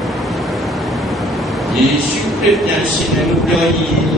ယေရှုခရစ်ပြန်ရှင်းတယ်လို့ပြောရင်ဒ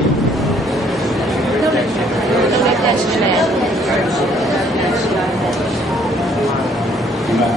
ီမှာ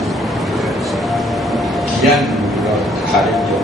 ကျန်တော့ခါရပြော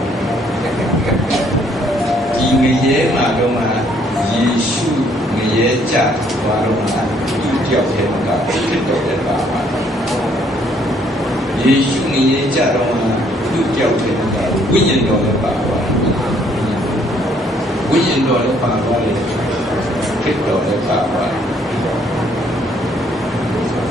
ဒီငရဲမှာတော့မှယေရှုငရဲကြသွားတော့မှဒီကြောက်တဲ့ကဖြစ်တော်တဲ့ပါပါယေရှုငရဲကြတော့မှသူ့ကြောက်တဲ့ကဝိညာဉ်တော်လည်းပါသွားဝိညာဉ်တော်လည်းပါသွားတယ် ဖြစ်တော်လည်းပါသွား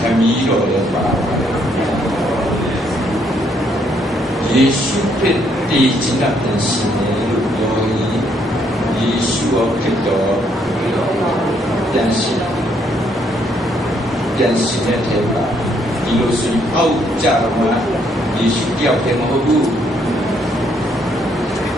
ခမီးတော်လည်းပါသွားယေရှုခရစ်တည်ခြင်းကပြန်ရှင်တယ်လို့ပြောရင်ယေရှုကို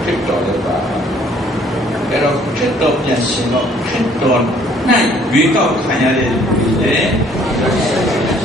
ခရစ်တော်ပြန်ရှင်ပြန်ရှင်တဲ့ထဲမှာဒီလိုဆိုရင်အောက်ကြတော့မှယေရှုတယောက်တည်းမဟုတ်ဘူးခရစ်တော်လည်းပါအဲ့တော့ခရစ်တော်ပြန်ရှင်တော့ခရစ်တော်၌ရွေးကောက်ခံရတဲ့လူတွေလည်း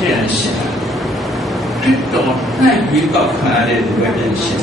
ပြန်ရှင်ခရစ်တော်၌ရွေးကောက်ခံရတဲ့လူတွေပြန်ရှင်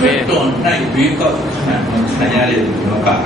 ခရစ်တော်၌ရွေးကောက်ခံခံရတဲ့လူတွေပါ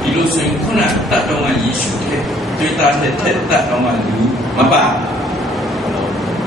ဒီလိုဆိုရင်ခုနတတ်တော်ကယေရှုတဲ့တွေ့တာတဲ့ထက်တတ်တော်ကလူမပါ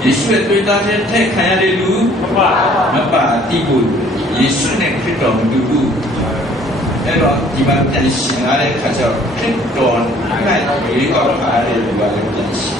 ယေရှုရဲ့တွေ့တာတဲ့ထက်ခံရတဲ့လူမပါမပါတိဘူး ယေရှုနဲ့ခရစ်တော်မတူဘူးအဲ့တော့ဒီမှာပြန်ရှင်လာတဲ့ခါကျတော့ခရစ်တော်၌ရွေးကောက်ခံရတဲ့လူကလည်းပြန်ရှင်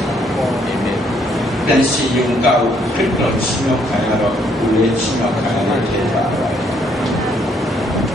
ပြန်ရှင်ယုံကောက်ခရစ်တော်ရှင်ရောက်ခံရတော့ကိုယ်ရဲ့ရှင်ရောက်ခံရတဲ့ထဲပါပါ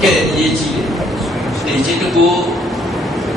ကဲအရေးကြီးတယ်ဒီချင်းတကူ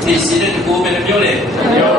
ဒီစီတဲ့တကူဘယ်လိုပြောလဲပြော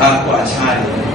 အာကွာချားတယ်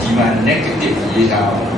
ဒီမှာ negative ရေးထားအောင်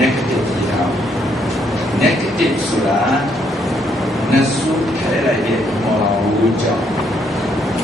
negative ရေးထားအောင် negative ဆိုတာနဆုထဲလိုက်တဲ့မော်ဝူကြောင့်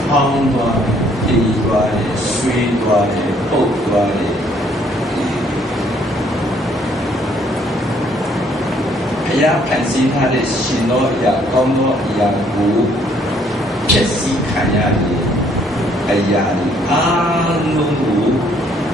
ဟောင်းသွားတည်သွားတယ်ဆွေးသွားတယ်ပုတ်သွားတယ်ဘုရားဖန်ဆင်းထားတဲ့ရှင်သောအရာကောင်းသောအရာကိုဖြစ်စီခံရတယ် အရာအားလုံးကို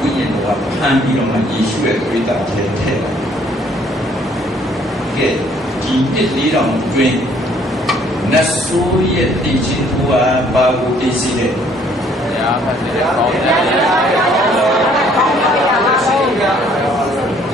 ဝိညာဉ်တော်ကဖန်ပြီးတော့မှယေရှုရဲ့ပြိတ္တာထဲထည့်တယ်ကဲဒီတစ်လေးတောင်တွင်နတ်ဆိုးရဲ့တည်ခြင်းကိုဘာကိုတည်စီလဲရာဖတ်တဲ့ကောင်းတဲ့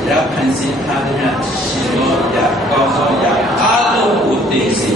ရာဖန်စီထားတဲ့ရှင်တော်ရာကောင်းသောရာအားလုံးကိုတည်စီ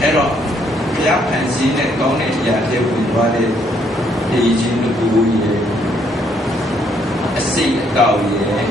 အဲ့တော့ဘုရားဖန်စီနဲ့ကောင်းတဲ့အရာတွေဝင်သွားတဲ့တည်ခြင်းကိုရဲ့အစိတ်အကောက်ရဲ့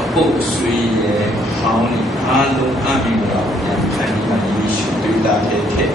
အပုတ်ဆွေးရဲ့ဟောင်းအားလုံးအမိတော်ပြန်ခံပြီးမှယေရှုတွေ့တာတဲ့တဲ့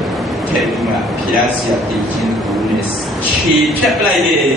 တဲ့ဒီမှာဖျားဆရာတည်ခြင်းကိုနဲ့ခြေ ဖြတ်လိုက်တယ်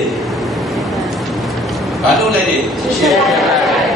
ဘာလို့လဲခြေဖြတ်လိုက်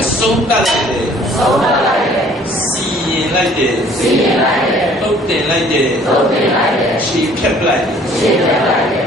အဆုံးတတ်လိုက်တယ်အဆုံးတတ်လိုက်တယ်စီရင်လိုက်တယ်စီရင်လိုက်တယ်တုတ်တင်လိုက်တယ်တုတ်တင်လိုက်တယ်ခြေဖြတ်လိုက်တယ်ခြေဖြတ်လိုက်တယ်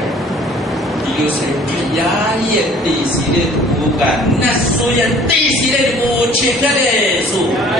ဒီလိုဆိုဖျားရဲ့တည်စီတဲ့ကိုကနတ်ဆိုရတည်စီတဲ့ကိုခြေဖြတ်တယ်ဆိုဖျား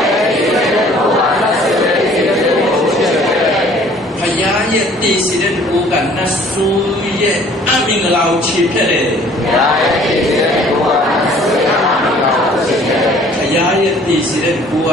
ရဲ့တည်စီတဲ့ကိုကနတ်ဆိုရတည်စီတဲ့ကိုခြေဖြတ်တယ်ဖျား ရဲ့တည်စီတဲ့ကိုကနတ်ဆိုရဲ့အမင်္ဂလာကိုခြေဖြတ်တယ်ဖျားရဲ့တည်စီတဲ့ကိုကနတ်ဆိုရဲ့အမင်္ဂလာကိုခြေဖြတ်တယ်ဖျားရဲ့တည်စီတဲ့ကူက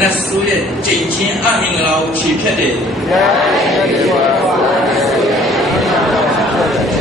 နတ်ဆိုးရဲ့ကြိမ်ချင်းအမင်္ဂလာကိုခြေဖြတ်တယ်ဘု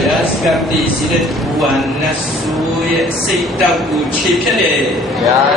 ရားစကတည်စီတဲ့ကူကနတ်ဆိုးရဲ့စိတ်တောက်ကိုခြေဖြတ်တယ်ဘုရား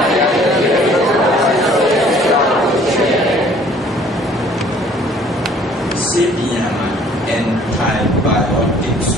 ဆေးပညာမှာ antibiotics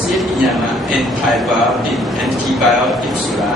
ဆေးပညာမှာ antibiotic antibiotics ဆိုတာ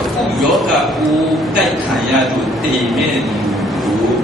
အခုယောဂကိုတိုက်ခံရလို့တည်မဲ့လူကို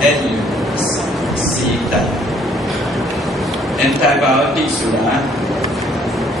အဲ့ဒီစီတာ antibiotic ဆိုတာ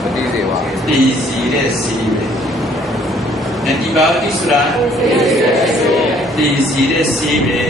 မသိသေးပါဘူးတည်စီတဲ့စီပဲ antibiotic ဆိုတာတည်စီတဲ့စီပဲ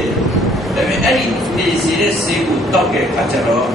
ဒါပေမဲ့အဲ့ဒီတည်စီတဲ့စီကိုတောက်တဲ့အခါကျတော့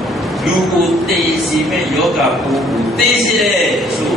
လူကိုတည်စီမဲ့ယောဂကိုကိုတည်စီတဲ့ဆို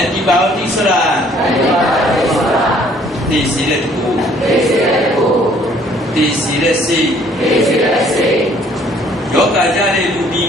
antibiotic ဆိုတာတည်စီတဲ့ကိုတည်စီတဲ့စီယောဂကြတဲ့လူဒီ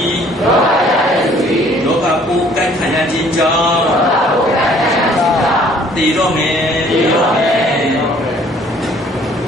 ယောဂကိုကိုက်ခံရခြင်းကြောင့်တည်တော့မယ်တည်တော့မယ်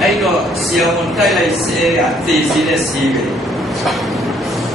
အဲ့တော့ဆရာဝန်တိုက်လိုက်စေကတည်စီတဲ့စီပဲ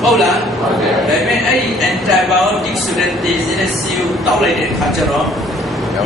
ဟုတ်လားဟုတ်တယ်ဒါပေမဲ့အဲ့ဒီ antibiotic ဆိုတဲ့တည်စီတဲ့စီကိုတောက်လိုက်တဲ့အခါကျတော့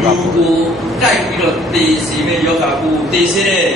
လူကိုတိုက်ပြီးတော့တည်စီမဲ့ယောဂကိုတည်စီတဲ့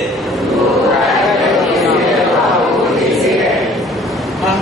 ဟာ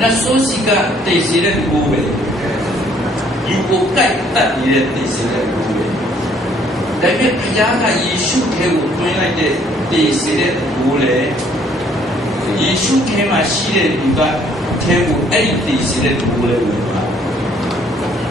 နတ်ဆိုးစီကတည်စီတဲ့ကိုပဲလူကိုတိုက်တတ်နေတဲ့တည်စီတဲ့ကိုပဲ ဒါပေမဲ့ဘုရားကယေရှုထဲကိုတွင်းလိုက်တဲ့တည်စီတဲ့ကိုလေယေရှုထဲမှာရှိတဲ့လူကထဲကိုအဲ့ဒီတည်စီတဲ့ကိုလေဝင်ပါ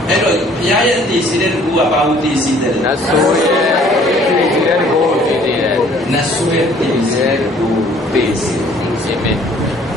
အဲ့တော့ဘုရားရဲ့တည်စီတဲ့ကိုကဘာလို့တည်စီတယ်နလဲတ်ဆိုးရဲ့ဒီဒီတဲ့ကိုဒီဒီတဲ့နတ်ဆိုးရဲ့တည်စီတဲ့ကိုတည်စီရှင်မင်း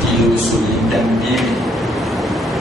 ဒီလိုဆိုရင်တမ်းပြင်း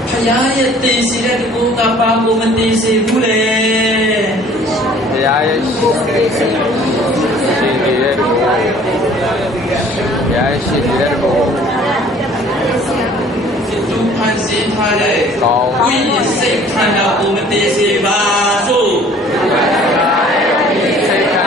ဖယားရဲ့တည်စီတဲ့ကိုကပါကိုမတည်စီဘူးလေ ဘုရားရဲ့ရှင်ဒီတဲ့ကိုဘုရားရဲ့ရှင်ဒီတဲ့ကိုသူဖန်ဆင်းထားတဲ့ကောင်းဝိညာဉ်စိတ်ခန္ဓာကိုမတည်စီပါဆိုစိတ်က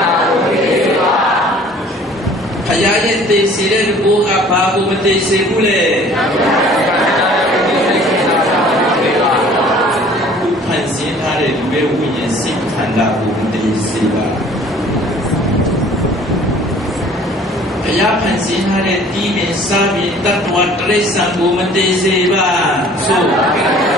ဖယားရဲ့တည်စီတဲ့ကိုကပါကိုမတည်စီဘူးလေသူဖန်ဆင်းထားတဲ့ဒီဝိညာဉ်စိတ်ခ န္ဓာကိုမတည်စီပါဘုရားဖန်ဆင်းထားတဲ့ဒီပင်စာပင်တတ္တဝတ္တရိစ္ဆာန်ကိုမတည်စေပါဆို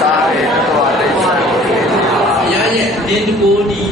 စားရတော့တယ်ဘုရားရဲ့အင်းတကိုဒီ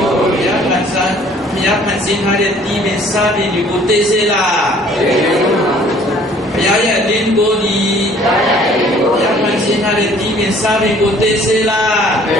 ဘုရားဖန်ဆင်းဘုရားဖန်ဆင်းထားတဲ့ဒီပင်စာပင်ဒီကိုတည်စေလားဘုရားရဲ့အင်းကိုဒီဘုရားဖန်ဆ င်းထားတဲ့ဒီပင်စာပင်ကိုတည်စေလားဘု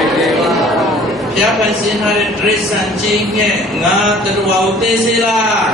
ရားဖန်ဆင်းထားတဲ့တရိစ္ဆာန်ချင်းနဲ့ငါတရဝကိုသိစေလား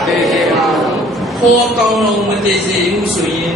ခေါ်ကောင်းလုံးမသိစေဘူးဆိုရင်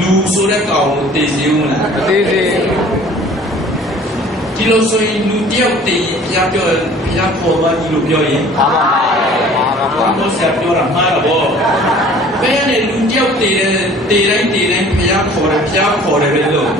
လူဆိုတဲ့ကောင်ကိုသိစေဦးမလားအသေးသေးဒီလိုဆိုရင်လူတယောက်တည်ရင်ဘုရားပြောရင်ဘုရားခေါ်ပါဒီလိုပြောရင်ဘာမှမပါဘုရားဆရာပြောတာမှားတော့ဘောဘယ်နဲ့လူတယောက်တည်တယ်တည်တိုင်းတည်တိုင်းဘုရားခေါ်တယ်ဘုရားခေါ်တယ်ပဲလို့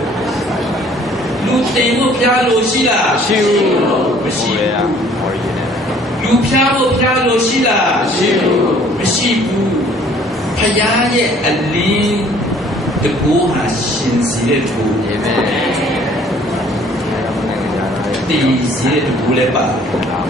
လူတည်ဖို့ဘုရားလိုရှိလားရှိဘူးမရှိဘူးဟောရည်နေလူဖျားဖို့ဖျားလို့ရှိလားရှိဘူးမရှိဘူးဖယားရဲ့အလင်းတကူဟာရှင်စီတဲ့သူဒီမဲ့တည်စီတဲ့တကူလည်းပါဒါ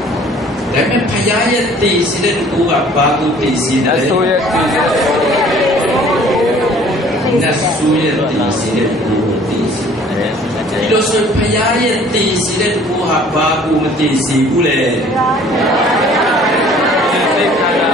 ပေမဲ့ဖယားရဲ့တည်စီတဲ့တကူကဘာကိုတည်စီနလဲတ်ဆိုးရဲ့ဒီတဲ့နတ်ဆူရဲ့တည်စီတဲ့တကူကိုတည်စီ ဒီလိုဆိုဖယားရဲ့တည်စီတဲ့တကူဟာဘာကိုမတည်စီဘူးလေစိတ်ခန္ဓာ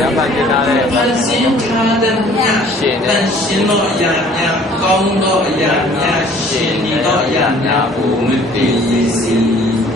ရပါကျင်လာတဲ့ဖန်ဆင်းထားတဲ့မြတ်တန်ရှင်သောအရာများကောင်းသောအရာများရှင်ဒီသောအရာများကိုမတည်စီ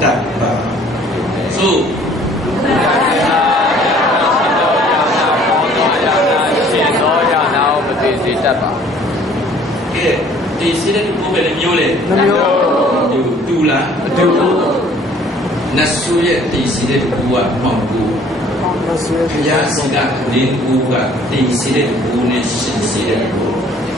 တတ်ပါဆိုရှင်တော်ရနာမသိစေတတ်ပါကဲ ဒီစီတဲ့ကိုပဲလေမျိုးလေနှမျိုးတူတူလားအတူနတ်ဆူရဲ့ဒီစီတဲ့ကိုကမောင်ကိုဘုရားစီကလင်းကိုကဒီစီတဲ့ကိုနဲ့ရှင်စီတဲ့ကို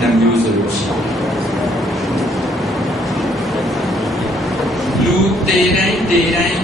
ဘနှမျိုးဆိုလို့ရှိရင်လူတေတိုင်းတေတိုင်း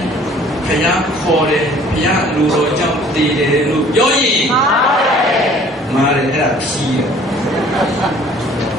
ဖျားခေါ်တယ်ဖျားလူတော်ကြောင့်တေတယ်လို့ပြောရင်မာတယ်အဲ့ဒါဖြီးတယ်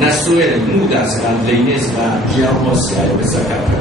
နတ်ဆွဲတယ်မူတာစကားလိန်နေစကားကြောက်ဖို့ဆရာရဲ့စကားပဲ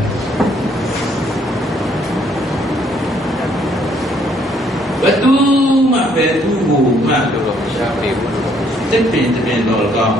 ဘယ်သူမှဘယ်သူကိုမှလူတော်ရှာပေဘူးလူတော်တစ်ပင်တစ်ပင်တော်ကောင်း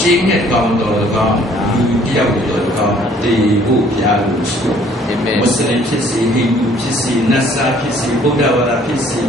ကျင်းတဲ့ကောင်းတော်ကောင်းလူတယောက်တော်ကောင်းတေဖို့ပြားလို့ရှိတယ်အာမင်မွတ်စလင်ဖြစ်စီဟိန္ဒူဖြစ်စီနတ်စာဖြစ်စီဗုဒ္ဓဘာသာဖြစ်စီ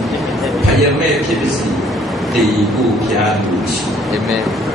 ဖယမဲဖြစ်စီတေဖို့ပြားလို့ရှိတယ်အာမင်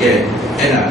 ကဲအဲ့ဒါ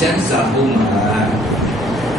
ကျမ်းစာဘုံမှာ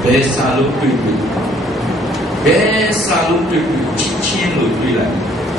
ဘယ်စာလို့တွေ့ပြီဘယ်စာလို့တွေ့ပြီချင်းချင်းလို့တွေ့လိုက်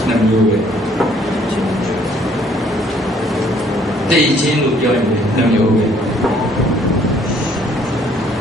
နှမျိုးပဲတေချင်းလို့ပြောရင်နှမျိုးပဲ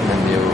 နှမျိုး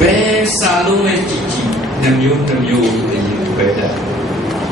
ဘယ်စာလုံးပဲကြည့်ကြည့်နှမျိုးနှမျိုးအရင်ခွဲတာ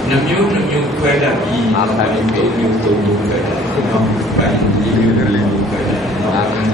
နှမျိုးနှမျိုးခွဲတာပြီးအာမန်တုံးမျိုးတုံးမျိုးခွဲတာနော်ပန်ဒီမျိုးလေးမျိုးခွဲတာနော် အာ အာ မ မ င် န်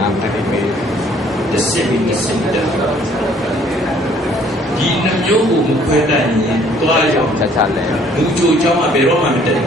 အာမင်ပေ တစ်စက်ပြီးတစ်စက်တက်ဒီနှမျိုးကိုမခွဲတတ်ရင်တွားရော ချက်ချလဲ လူချိုเจ้าကဘယ်တော့မှမတက်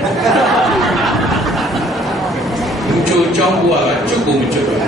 လူချိုเจ้าကကျွတ်ကိုမကျွတ်ဘူး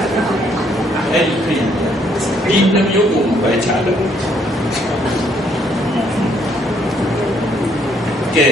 အဲ့ဒီခရီးဒီနှမျိုးကိုမခွဲချတယ် ကဲ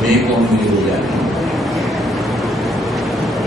မေကောမီလိုရ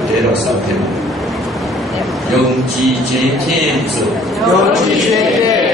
တဲ့တော့ဆောက်တယ်ယုံကြည်ခြင်းဖြင့်ဆိုယုံကြည်ခြင်းဖြင့်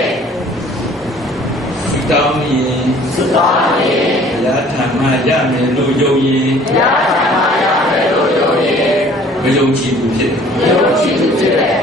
ဆုတောင်းရင်ဆုတောင်းရင်ဘုရားထံမှရမယ်လို့ယုံရင်ဘုရားထံမှရမယ်လို့ယုံရင်မယုံကြည်ဘူးဖြစ်တယ်ယုံကြည်သူဖြစ်တယ်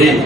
ဟေး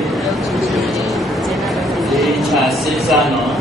ဒီချာစဉ်းစားနော်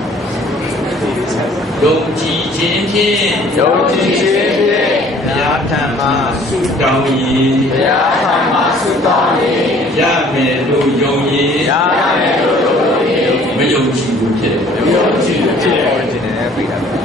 ယုံကြည်ခြင်းဖြင့်ယုံကြည်ခြင်းဖြင့်ဘုရားထံမှဆုတောင်းရင်ဘုရားထံမှာဆုတောင်းရင်ရမယ်လို့ယုံရင်ရမယ်လို့ယုံရင်မယုံကြည်ဘူးဖြစ်တယ်ယုံကြည်ဖြစ်တယ်ဒီနေ့ပြတာပဲ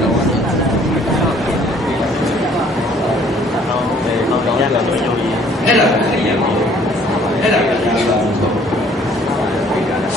တော့ရတာတော့ယုံရင်အဲ့ဒါကိုသိရမယ် အဲ့ဒါကတရားလာ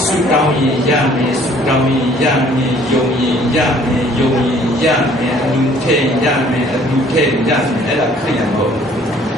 ဆုတောင်းရင်ရမယ်ဆုတောင်းရင်ရမယ်ယုံရင်ရမယ်ယုံရင်ရမယ်အလူထဲရမယ်အလူထဲရမယ်အဲ့ဒါခရိယံပေါ့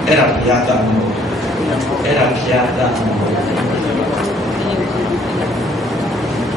အဲ့ဒါဘုရားသားမို့အဲ့ဒါဘုရားသားမို့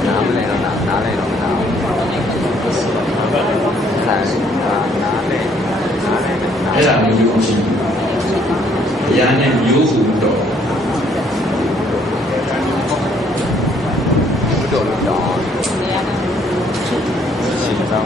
နားမလဲတော့နားလဲတော့နားခံနားလဲနားလဲနားအဲ့ဒါမျိုးယုံကြည်ဘုရားနဲ့မျိုးဟူတော့ ဘုဒ္ဓတော်တော်ရှင်သော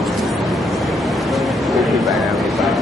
ဒီပန်ဒီပန်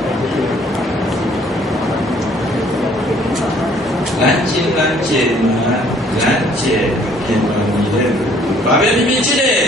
လမ်းကျင်လမ်းကျင်မှာလမ်းကျင်ပြင်ပါနေတဲ့လူဘာပဲဖြစ်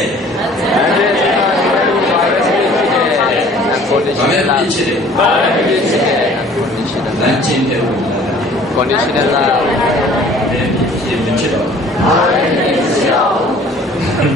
ဘာ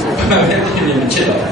ရှပဲင်းလာဖြစ်ချစ်တယ်ပါရစီရဲ့ကွန်ဒီရှင်းလလာမ်းကျင်တဲ့လူလာတယ်ကွန်ဒီရှင်းလာအဲ့ဒီဖြစ်မချစ်တော့ဘာပဲဖြစ်ဖြစ်မချစ်တော့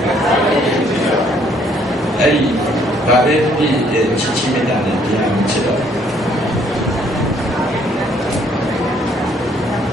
အဲ့ဒီဘာပဲဖြစ်ဖြစ်ချစ်ချစ်မြတ်တာနဲ့တရားမချစ်တော့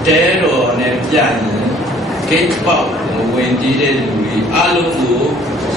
တဲတော်နဲ့ပြရင်ဂိတ်ပေါက်မဝင်တည်တဲ့လူကြီးအလုံးကို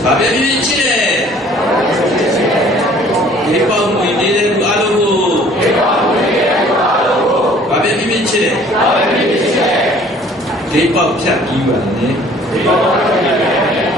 ဘာပဲဖြစ်ဖြစ်ချစ်တယ်ဂိတ်ပေါက်ဝင်တည်တဲ့လူအလုံးကိုဂိတ်ပေါက်ဝင်တည်တဲ့လူအလုံးကိုဘာပဲဖြစ်ဖြစ်ချစ်တယ်ဘာပဲဖြစ်ဖြစ်ချစ်တယ် ဂိတ်ပေါက်ဖြတ်ပြီးပါနဲ့ဂိတ်ပေါက်ဖြတ်ပြီးပါနဲ့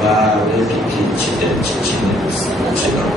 ဘာပဲဖြစ်ဖြစ်ချစ်တယ်ချစ်ချင်တယ်ချစ်တော့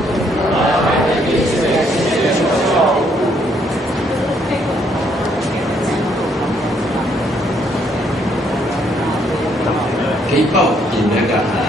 ဂိတ်ပေါက်ပြင်တဲ့ကဟာ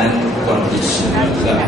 unconditional love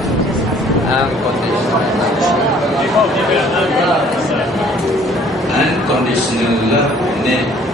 အန်ကွန်ဒီရှင်းလာ unconditional love နဲ့လူတွေတော့ဘု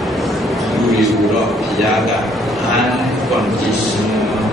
ရားက unconditional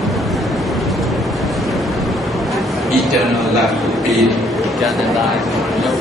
eternal life ကိုပေးတယ်ကျန်တဲ့သားလုံးတဲ့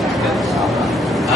သာပါ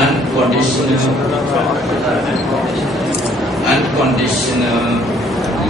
unconditional unconditional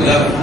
love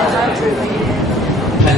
ခံရတဲ့လူကိုဘုရားပါ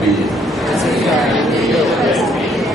ပေးတယ် eternal life ကိုပေးတယ်ဖန်ဆင်းခံပြီးရုပ်တဲ့ကိုပေးတယ်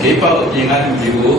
ဒီပေါ့အပြင်ကလူတွေကို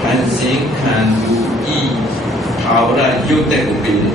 ဖန်ဆင်းခံလူဤထာဝရရုပ်တဲ့ကိုပေးတယ်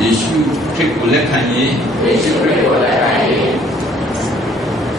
ယေရှုခရစ်ကိုလက်ခံရင်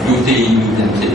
လူတည်လူပြန်ဖြစ်တ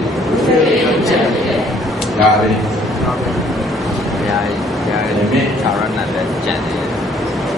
ယ်ဒါပဲ ဘုရားဘုရားရဲ့ခြာရဏနဲ့ကျန်တဲ့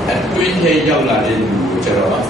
အတွင်းထဲရောက်လာတဲ့လူကိုကျတော့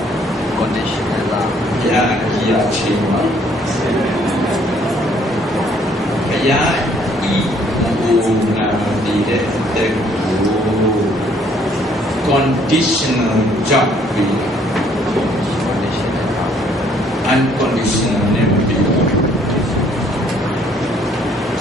conditional လားဘုရားအကြီးအချင်းပါဘုရားဤဘူနာဒီတဲ့တဲ့ကို conditional job ပြီး conditional လား unconditional နဲ့မပြီးဘူး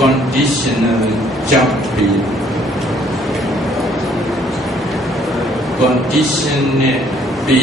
conditional job ပြီး condition be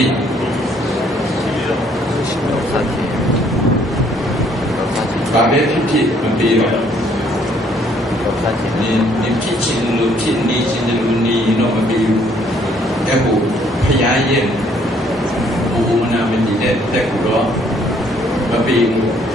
Babe piti mabe yo. Ni ni piti lu piti ni chin lu ni no mabe yo. Eko phaya ye. Bo na me di de de ko lo. Mabe yo.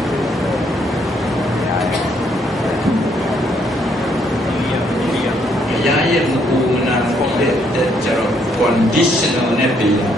Conditional နဲ့ပြီးတာ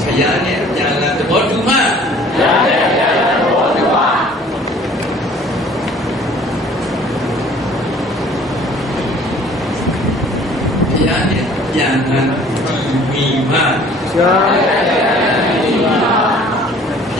ဖရာနဲ့အပြန်လာသဘောတူမှဖရာနဲ့အပြန်လာဒီမီမှ ဘု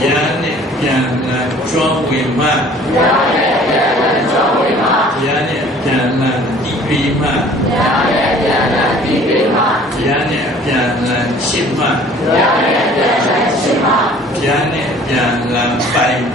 ရားနဲ့ပြန်လာကြောင်းဝင်မှဘုရားနဲ့ပြန်လာကြောင်းဝင်မှဘုရားနဲ့ပြန်လာဒီပေမှဘုရားနဲ့ပြန်လာဒီပေမှဘုရားနဲ့ပြန်လာရှစ်မှဘုရားနဲ့ပြန်လာရှစ်မှဘုရားနဲ့ပြန်လာ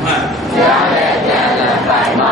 ပိုင်မှဘုရားနဲ့ပြန်လာပိုင်မှ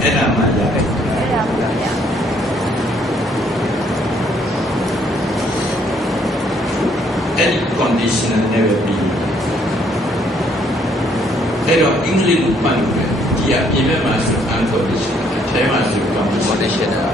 အဲ့ဒါမှရတယ်အဲ့ဒီ conditional နဲ့ပဲပြီးအဲ့တော့အင်္ဂလိပ်လိုပတ်လို့ပဲဒီအပြင်ဘက်မှာဆို unconditional အထဲမှာဆို conditional conditional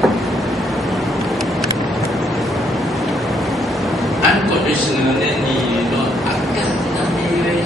unconditional နဲ့ညီတော့အကန့်အသတ်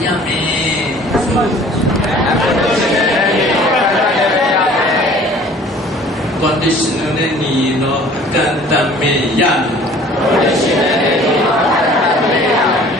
ရရမယ်ဆို conditional နဲ့ညီတော့အကန့်အသတ်ရရမယ်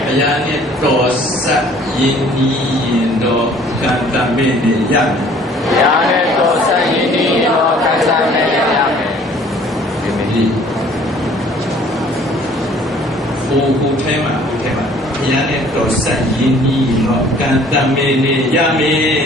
ဘုရားနဲ့တော်ဆက်ယဉ်ဤရင်တော့ကံတမေနဲ့ရမယ်ဘုရားရဲ့တော်ဆက်ရင်းဒီတော်ကစားနေရမယ်ဒီမကြီးဟိုဟိုထဲမှာ ဟိုထဲမှာဘုရားနဲ့တော်ဆက်ယဉ်ဤရင်တော့ကံတမေနဲ့ရမယ်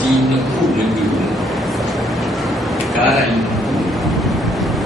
ဒီနှစ်ခုမတူဘူးကာရိုင်း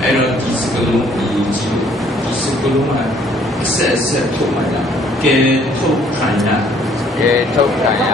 အဲ့တော့ဒီစကလုံးဒီကြီးဒီစကလုံးမှာအဆက်အဆက်ထုတ်မှရကဲထုတ်ခံရကဲထုတ်ခံရ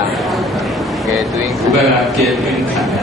ကဲတွင်းဘုရားကဲတွင်ခံရ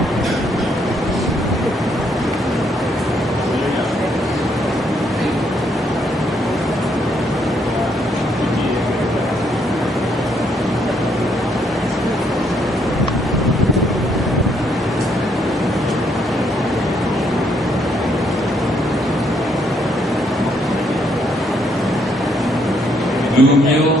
လူမျိုး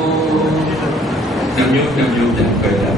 တစ်မျိုးတစ်မျိုးပြန်ပြတာ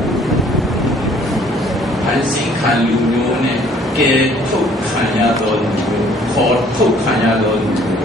အန်စင်ခံလူမျိုးနဲ့ကဲထုတ်ခံရတော့လူမျိုးခေါ်ထုတ်ခံရတော့လူမျိုး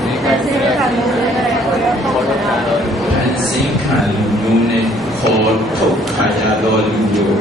ဒီကစီကလည်းပေါ်တော့တာတော့ အန်စင်ခံလူမျိုးနဲ့ခေါ်ထုတ်ခံရတော့လူမျိုး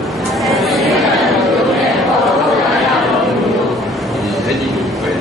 အဲ့ဒီလိုပဲ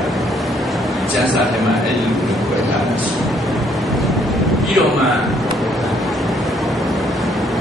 ကျမ်းစာထဲမှာအဲ့ဒီလိုပဲထားတာရှိတယ် ပြီးတော့မှ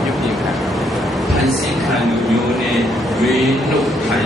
ပြုပြခံဖန်ဆင်းခံလူမျိုးနဲ့ဝေနှုတ်ခံ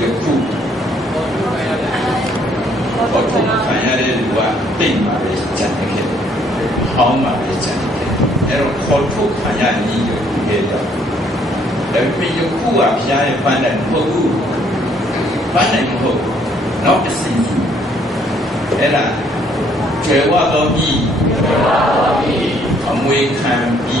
အမွေခံဤ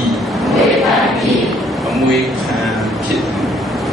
အမွေခံဖြစ်သူ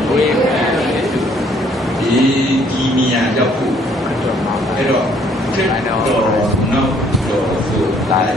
ဝေခံ ဒီဒီနေရာရောက်ဖို့ တော့မှာ အဲ့တော့ခရစ်တော်နောက်တော်ဆိုလိုက်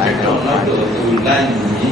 အဲ့တော့နောက်တော်သူလိုက်နေ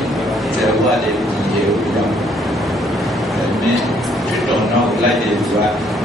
ကျေဝါတဲ့ဒီရေကိုရောက်တယ်မင်းခရစ်တော်နောက်လိုက်တဲ့သူက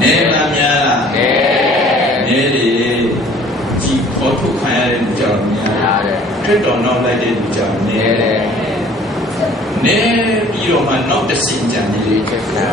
နေလာများလား ကဲ နေလေဒီခေါ်ထုတ်ခံရတဲ့လူကြောင့်များ ရတယ် ခရစ်တော်နောက်လိုက်တဲ့လူကြောင့်နေ နဲ လေ တယ် နေပြီးတော့မှနောက်တစ်စင်ကြံနေလေ ချက်ခံ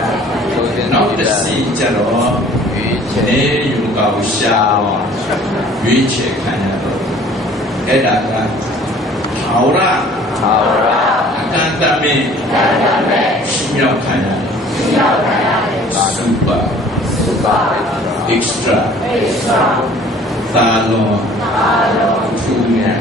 ဆိုတဲ့ နောက်တစ်စင်ကြတော့ ဒီချ ဒီ က် နေ့ဒီလူကကိုရှာအောင် ရွေးချယ်ခံရတော့အဲ့ဒါကထာဝရသာဝရအကန့်တမင်းရှိမြောက်ခံရတယ်ရှိမြောက်ခံရတယ်စူပါသုပါ extra extra သာလွန်သာလွန်သူမြတ်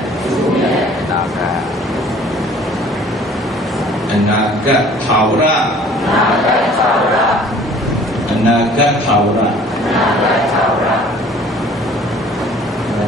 နာကအနာဂတ်ထာဝရအနာဂတ်ထာဝရအနာဂတ်ထာဝရအနာဂတ်ထာဝရ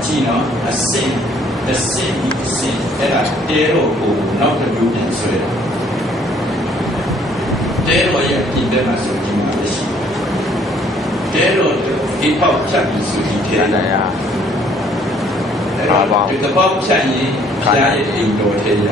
ကြည့်နော်အစင်အစင်အစင်အဲ့ဒါတဲတော့ကိုနောက်တစ်မျိုးပြန်ဆွဲတယ်တဲတော့ရဲ့ပြင်တဲ့မှာဆိုကြည့်မှာလည်းရှိတယ်တဲတော့ဒီပေါက်ချက်ပြီးဆိုကြည့်ရခဲ့တတယ်ရအဲ့တော့ဒီတစ်ပေါက်ချက်ရင်ဘုရားရဲ့အိမ်တော်ထဲရ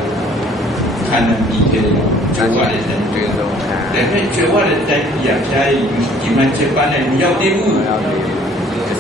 ခန္ဓာပြီးခဲ့တယ်ကျိုးပါတယ်တဲ့ပြေဆုံးခံဒါပေမဲ့ကျွဲဝတဲ့တိုင်းပြည်ကဖျားရည်ဒီမှာချက်ပန်းနဲ့မရောက်သေးဘူးမရောက်တယ်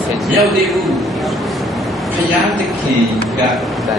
ဆက်ချရောက်သေးဘူး ဖျားသခင်က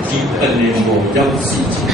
ဒီပလင်ကိုရောက်စီချင်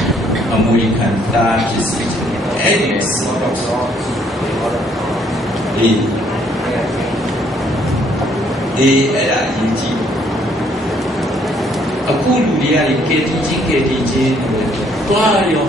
အမွေခံတာဖြစ်စီချင်အဲ့ဒီစတော့ဒီဒီအဲ့ဒါအရင်ကြည့်အခုလူတွေကကေတီချင်းကေတီချင်းတွားရော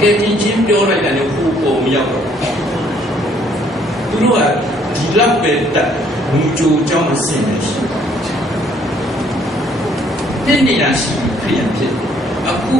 ကေတီချင်းပြောလိုက်တယ်ဟိုပုံမရောက်တော့သူတို့ကဒီလောက်ပဲတက်မူကြိုအကြောင်းမစင်နေရှိတယ် နေရာရှိခရီးဖြစ်အခု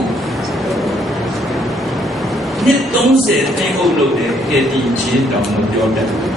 နှစ်30တင်အုပ်လို့တဲ့ကဲတင်ချင်းတောင်မပြောတတ်ဘူး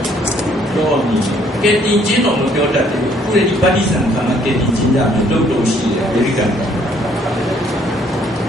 တော့မီကဲတင်ချင်းတောင်မပြောတတ်တယ်ခုဒီပါတိဆန်ကမှကဲတင်ချင်းကြမယ်လို့တော့ရှိတယ်အမေရိကန်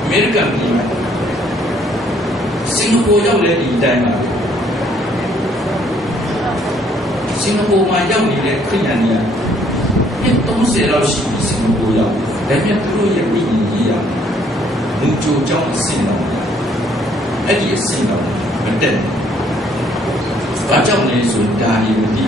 အမေရိကန်ပြည်မှာစင်ကာပူရောက်လဲဒီတိုင်းမှာစင်ကာပူမှာရောက်နေတဲ့ခရိယန်တွေကနှစ်30လောက်ရှိပြီစင်ကာပူရောက် ဒါပေမဲ့သူတို့ရဲ့ဝိညာဉ်ကြီးကမူကြိုကြောင့်အစင်တော့အဲ့ဒီအစင်တော့မတက်ဘူးဘာကြောင့်လဲဆိုဒါဒီမသိ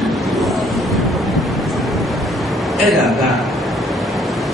အဲ့ဒါက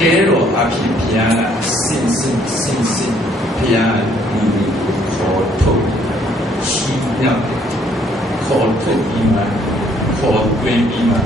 တဲတော်အဖြစ်ဘုရားကစင်စင်စင်စင်ဘုရားဒီကိုခေါ်ထုတ်ရှိမြောက်ခေါ်ထုတ်ပြီးမှခေါ်တွင်ပြီးမှ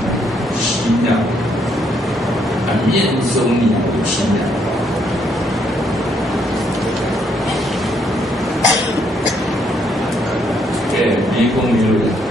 ရှိမြောက် 他面收你母亲的对迷宫牛人。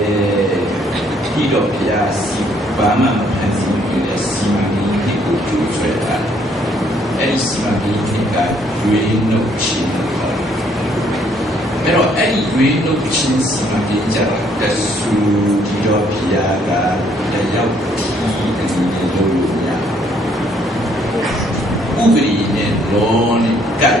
nên mignonne cắt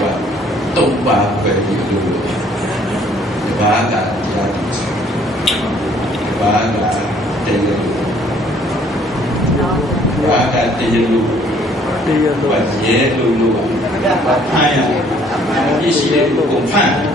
và tung ba về những đường và là ra và là tên và là tên và dễ luôn luôn và hai là đi xí đến cùng phan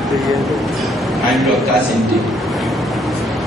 anh được ca xin tình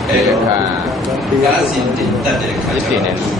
Ê, ca xin tình ta để khai cho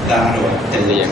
ta rồi. Tên là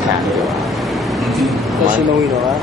Question no wiro ha.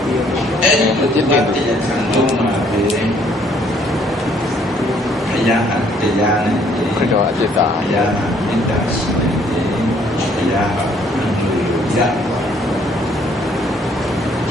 Kito ajita.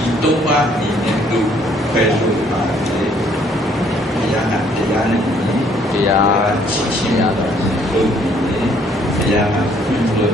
Itu mah ini tu perlu mati. Jangan jangan ini. Dia cinta dan ini. Jangan perlu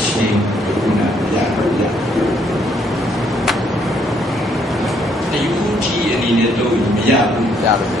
cinta guna jangan jangan. တယူကြီးအနေနဲ့တော့မရဘူးရပါဘူး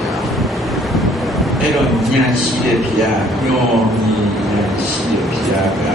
အဲ့တော့ညာရှိတဲ့ဖျားညောပြီးညာရှိတဲ့ဖျားက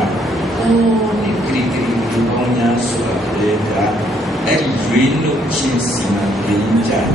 ဘုန်းဒီဂရီဂရီဒီပေါင်းညာဆိုတာလေကအဲ့ဒီရွေးလို့ချင်းစီမံရင်းကြတယ်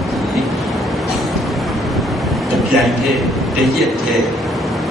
တပြိုင်တည်းတရက်တည်း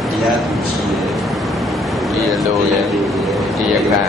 တရားသူကြီးရဲ့ဒီလိုရဲ့ဒီရကံ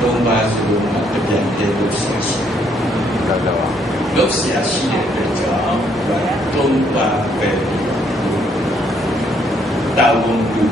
သုံးပါးစုံမှာတပြိုင်တည်းလို့ဆက်ရှိတော့ လောလော လောက်เสียရှိတဲ့အတွက်ကြောင့်သုံးပါးပဲတာဝန်ကူ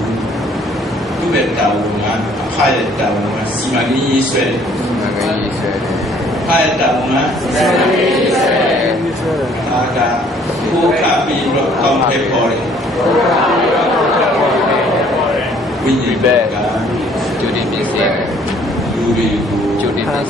သူ့ရဲ့တာဝန်ကအဖရဲ့တာဝန်ကစီမံရေးဆွဲတယ် ငငယ်ကြီးဆွဲတယ် ဖရဲ့တာဝန်ကစီမံရေးဆွဲတယ်အာကကိုကပြီးတော့ကောင်းခဲ့ပေါ်တယ်ဝိညာဉ်ဘက်က ကျူတင်ပြည့်စင် လူတွေကို ကျူတင်ပြည့်စင် ပြည့်ရတ ယ်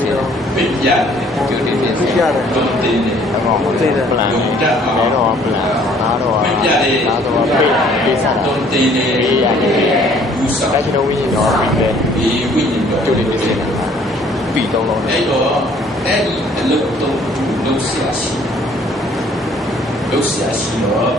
ကျူတင်ပြည့်စင်ပြရတယ်တုံးတင်တယ်အမောဟုတ်တယ်ပလန်ယုံတတ်အောင်လဲတော့ပလန်အားတော့ပြည့်ရတယ်အားတော့ပြေးပြေးစားတုံးတင်တယ်ဘူးစားအဲ့ကျွန်တော်ဝင်းရောပြီးတယ်ဒီဝိညာဉ်တော်ကျူတင်ပြည့်စင်ပြီးတော့တော့အဲ့တော့အဲ့ဒီအလုပ်တော့လုပ်ဆရာရှိလုပ်ဆရာရှိတော့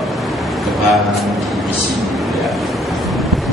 ကဘာဒီရှိနေရ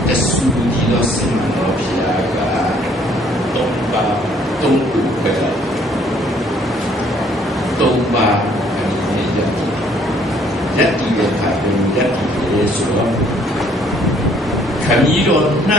တဆူဒီလို့စင်မလို့ဖျားကတော့ပါ တုံးခုပဲတုံးပါအနေနဲ့ရက်တည်ရက်တည်တဲ့ခါကျရင်ရက်တည်ရဲ့ဆိုတော့ခမီးတော်၌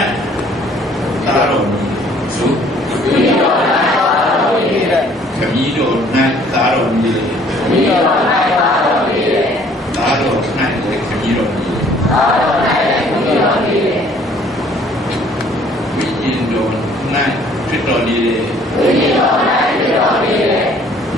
တာတော်မူဆိုခမီးတော်၌သာတော်မူလေခမီးတော်၌သာတော်မူလေသာတော်၌လည်းခမီးတော်မူလေသာတော်၌လည်းခမီးတော်မူလေဝိညာဉ်တော်၌ဖြစ်တော်လေ ဝိညာဉ်တော်၌ဖြစ်တော်လေ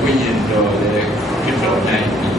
ဝိညာဉ်တော်လည်းဖြစ်တော်၌ဒီ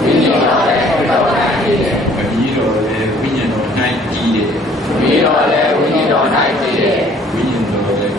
ဝိညာဉ်တော်လည်းဖြစ်တော်၌ဒီခမီးတော်လည်းဝိညာဉ်တော်၌ဒီလေခမီးတော်လည်းဝိညာဉ်တော်၌ဒီလေဝိညာဉ်တော်လည်း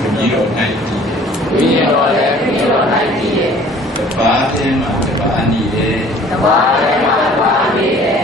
ခမီးတော်၌ဒီလေဝိညာဉ်တော်လည်းဝိညာဉ်တော်၌တည်တယ်တပါးထဲမှာတပါးနေတယ်။တပါးထဲမှာတပါးနေတယ်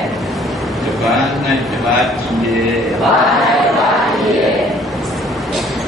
တပါး၌တပါးကြည့်တယ်။တပါး၌တပါးနေတယ်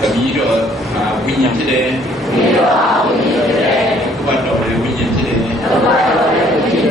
တပီးတော့ဟာ ဝိညာဉ်ဖြစ်တယ်။ဒီတော့အဝိညာဉ်တည်းဘတ်တော်လည်းဝိညာဉ်ဖြစ်တယ်တပါးတော်လည်းဝိညာဉ်တည်း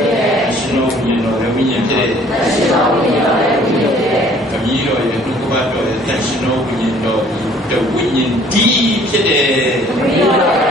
ရှင်တော်ဝိညာဉ်တော်လည်းဝိညာဉ်ဖြစ်တယ်။ရှိတော်ဝိညာဉ်တော်လည်းဝိညာဉ်တည်းတပီးတော့ရဲ့ဒုက္ခဘတ်တော်ရဲ့တန်ရှင်တော်ဝိညာဉ်တော်တဝိညာဉ်ဒီဖြစ်တယ်။ဒီတော့လည်း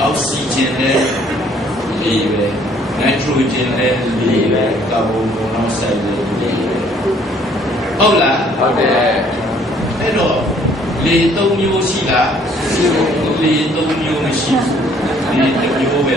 အောက်ဆီဂျင်လည်းလေပဲနိုက်ထရိုဂျင်လည်းလေပဲကာဗွန်မိုနောက်ဆိုက်လည်းလေပဲ ဟုတ်လားဟုတ်တယ်အဲ့တော့လေသုံးမျိုးရှိလားလေသုံးမျိုးမရှိဘူးလေတစ်မျိုးပဲ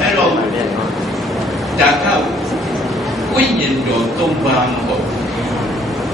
အဲ့တော့ဒါကဝိညာဉ်တော်သုံးပါးမဟုတ်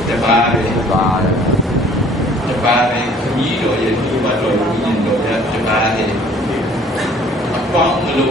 တပါးပဲပါတယ်တပါးပဲခမီးတော်ရဲ့ဒီဘတ်တော်ဝိညာဉ်တော်ရဲ့တပါးပဲအပေါင်းမလို့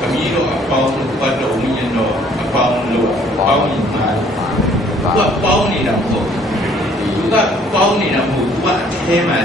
ခမီးတော်အပေါင်းဘတ်တော်ဝိညာဉ်တော်အပေါင်းလို့အပေါင်းမှာပါ သူကပေါင်းနေတာမဟုတ်သူကပေါင်းနေတာမဟုတ်သူကအထဲမှာ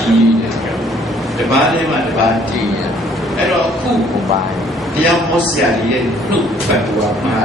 ဒီတပါးထဲမှာတပါးဒီအဲ့တော့အခုဘုံပါတရားဟောဆရာကြီးရဲ့နှုတ်ပတ်တော်မှာ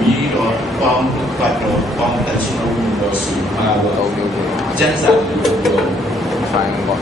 ဒီတော့ပေါင်းပတ်တော်ပေါင်းတဲ့ရှင်တော်ဝင်တော်စီမှာဟုတော့တ်ပြီကျမ်းစာကိုဖိုင်ပေါ့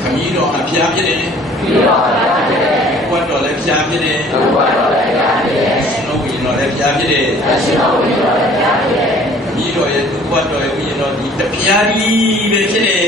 ခမီးတော်အဖျားဖြစ်တယ်ဒီတော့လည်းဖြစ်တယ် ဘွတ်တော်လည်းဖျားဖြစ်တယ်။ဘုရားတော်လည်းကြားဖြစ်တယ်ရှင်တော်ဝင်တော်လည်းဖျားဖြစ်တယ်။ရှိတော်ဝိညာဉ်တော်လည်းကြားဖြစ်တယ်ခမီးတော်ရဲ့ဘွတ်တော်ရဲ့ဝိညာဉ်တော်ဒီတဖျားကြီးပဲဖြစ်တယ်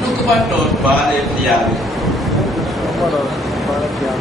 နှုတ်ကပတ်တော်ဘာလဲဖျားတယ်ဘောတော့ဘာလဲပြန်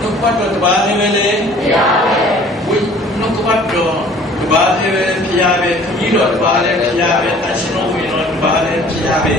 နှုတ်ကပတ်တော်တပါးလည်းပဲလေ။တရားပဲဝိနှုတ်ကပတ်တော် တပါးလည်းပဲဖျားပဲခမီးတော်တပါးလည်းဖျားပဲတန်ရှင်တော်ဝိညာဉ်တော်တပါးလည်းဖျားပဲ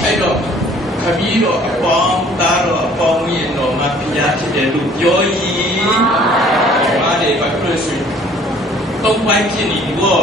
အဲ့တော့ခမီးတော်အပေါင်းသားတော်အပေါင်းဝိညာဉ်တော်မှာဖျားဖြစ်တယ်လို့ပြောရင်ဘာလဲဘာလို့ဆိုတော့ပိုင်းဖြစ်နေဘော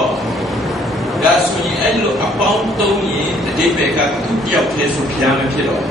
ဒါဆိုရင်အဲ့လိုအပေါင်းသုံးရင်အတိပ္ပယ်ကသူတယောက်တည်းဆိုဖျားမဖြစ်တော့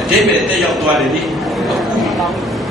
အတိပ္ပယ်တက်ရောက်သွားတယ်လေအခု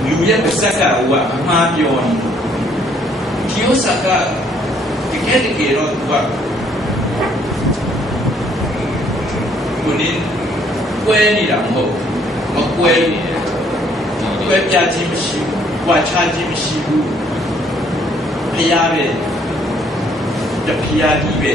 လူရဲ့ပါဇက်ကဟိုကအမှားပြောနေ ဒီဥစ္စာကတကယ်တကယ်တော့သူကကိုနေကွဲနေတာမဟုတ်မကွဲနေတယ်ကွဲပြားခြင်းမရှိဘူးကွာခြားခြင်းမရှိဘူးဖျားပဲတဖျားကြီးပဲ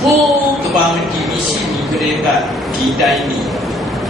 ဟိုးကဘာမတီဗီရှိဒီကလေးကဒီတိုင်းနေ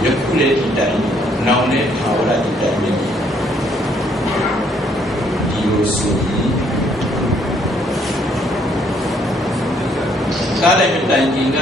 ယခုလည်းဒီတိုင်းနောင်နဲ့ထာဝရဒီတိုင်းနေဒီ လိုဆိုရင်ကားလိုက်တိုင်ကြီးက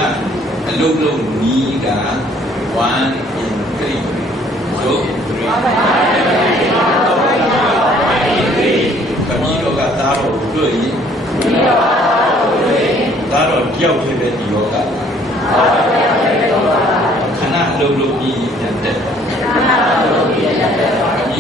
အလုံးလုံးနီးက1 in 3 so 3ခမီးတော့ကသားတော်တို့ရင်သားတော်တယောက်ဖြစ်တဲ့ဒီယောဂခဏလုံးလုံးပြီးပြန်တဲ့ခ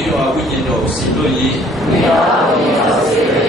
မီးတော်ဝိညာဉ်တော်စီလို့ရင်ဘာဒီ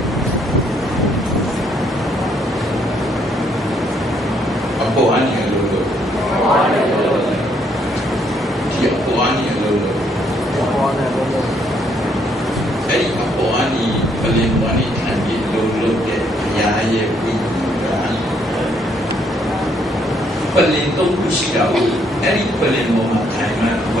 တော့ရှိတာဘူးအဲ့ဒီပလင်ပေါ်မှာထိုင်မှသူက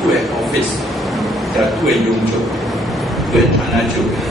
သူ့ရဲ့ office ဒါသူ့ရဲ့ရုံးချုပ်သူ့ရဲ့ဌာနချုပ်ဆို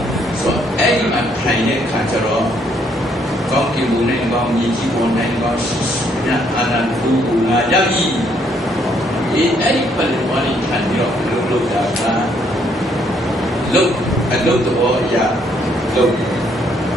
တော့အဲ့ဒီမှာထိုင်တဲ့အခါကျတော့ကောင်းကင်ဘုံနဲ့ကောင်းမြေကြီးပေါ်နိုင်ကောင်းရှိရှိမြတ်အာနန္ဒဘုရားရပြီဒီအဲ့ဒီပလင်ဝါရီခံပြီးတော့လုံလုံတာ ကလုံအလုံတော်အရာလုံ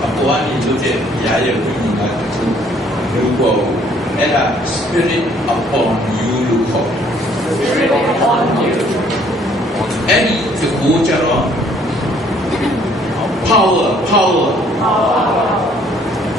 အပေါ်ကနေလုံတဲ့ရာရဲ့ဝိညာဉ်ကသူလူပေါ်အဲ့ဒါ spirit upon you လို့ခေါ်တယ် spirit on you အဲ့ဒီသဘောကြတော့ power power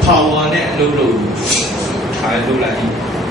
power နဲ့အလုပ်လုပ်ခါရလုပ်လိုက်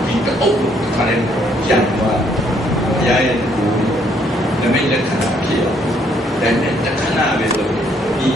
ဒီတအုပ်ခါရပြန်သွားဘုရားရဲ့ကိုနမိတ်လက္ခဏာဖြစ်အောင် ဒါနဲ့တခဏပဲလို့ဒီ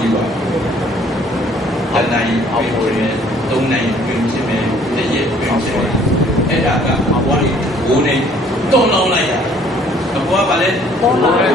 ဒီပါတနိုင်အပေါ်ရင်သုံးနိုင်ပြင်ဖြစ်မယ်တရက်ပြင်ဖြစ်မယ်အဲ့ဒါကအဘွားလေးဘိုးနဲ့တုံလောင်းလိုက်ရအဘွားကလည်းပေါ်လာတယ်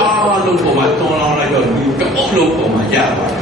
အားလုံးပုံမှာတုံလောင်းလိုက်တော့လူတအုပ်လုံးပုံမှာရပါတယ်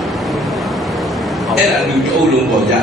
အဲ့ဒါလူတအုပ်လုံးပေါ်ရ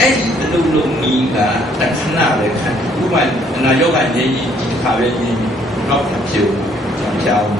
အဲ့ဒီအလုံးလုံးနီးကတခဏပဲခံဥပမာအနာယောဂငြိမ်းကြီးဒီခါပဲငြိမ်းကြီး တော့ဖြစ်ဦးကြောင်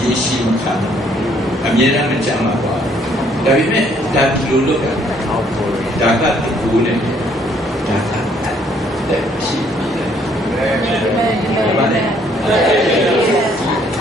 ရေရှိမခံအမြဲတမ်းမကြမ်းပါပါဒါပေမဲ့ဒါဒီလိုလုပ်တာအောက်ပေါ်ဒါကတကူနဲ့ဒါကတဲ့ရှိပြီလေဘာလဲ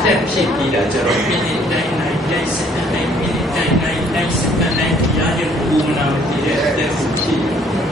တဲ့ဖြစ်ပြီးတာကျတော့မိနစ်တိုင်းတိုင်းတိုင်းစတဲ့တိုင်းမိနစ်တိုင်းတိုင်းတိုင်းစတဲ့တိုင်းဒီရရဲ့ဘူမနာဒီရဲ့တဲ့ဖြစ်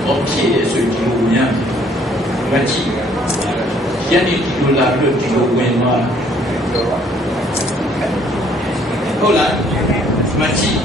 အော်ဖြစ်ရဆိုရင်ဒီလိုများမကြည့် ရန်ဒီဒီလိုလာပြီးဒီလိုဝင်သွားဟုတ်လားမကြည့်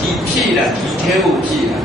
ဒီဖြည့်တာဒီထဲကိုဖြည့်တာ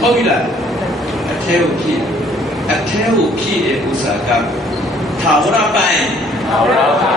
ဟုတ်ပြီလားအထဲကိုဖြည့်အထဲကိုဖြည့်တဲ့ဥစ္စာကသာဝရပိုင်းသာဝရပါသာ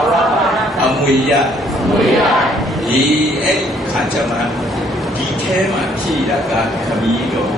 ဝရပါအမွေရမွေရဒီအဲ့ဒီခါကျမှဒီထဲမှာဖြည့်တာကခမီးတော်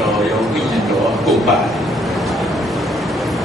တော်ရောဝိညာဉ်တော်ကိုပါ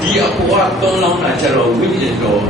ဒီအပေါ်ကသုံးလောင်းတာကျတော့ဝိညာဉ်တော်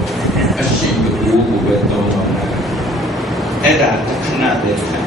အရှိန်ကိုကိုပဲသုံးလောင်းတာအဲ့ဒါတခဏတည်းခံ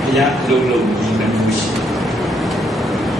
ဘုရားလုံးလုံးဒီနှမျိုးရှိတယ်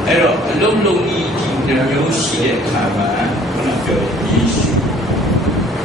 အဲ့တော့အလုံးလုံးဒီဒီနှမျိုးရှိတဲ့အခါမှာခုနပြောယေရှု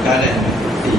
ကလည်းဒီ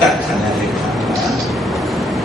တတ်ခံရတဲ့အခါမှာ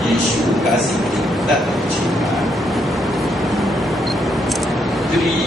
ယေရှုကစီတတ်တဲ့ချိန်မှာ three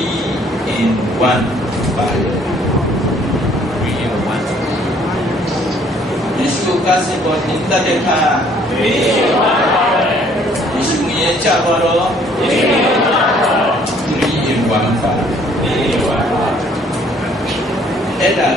in one fire three in one ယေရှုကစီပေါ်တင်တဲ့အခါယေရှုရဲ့ကြပါတော့ three in one fire အဲ့ဒါ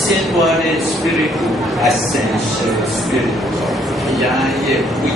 စင်ပေါ်တဲ့ spirit ကို essential spirit ကိုဘုရားရဲ့ဝိ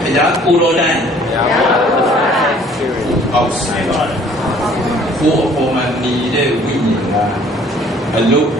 ဘုရားကိုယ်တော်တိုင်းဘုရားကိုယ်တော် spirit အောက်ဆိုင်ပါတယ် ကိုယ်အပေါ်မှာနေတဲ့ဝိညာဉ်ကအလုတ်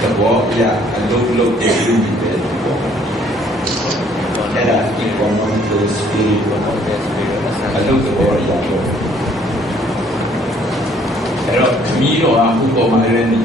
သဘောအရအလုတ်လုတ်တဲ့လူတွေပဲအဲ့ဒါဒီကောမန်တိုစပီရီကောမန်တဲ့စပီရီအလုတ်သဘောအရပေါ့အဲ့တော့ခမီးတော်ကဟိုပေါ်မှာလည်းနေ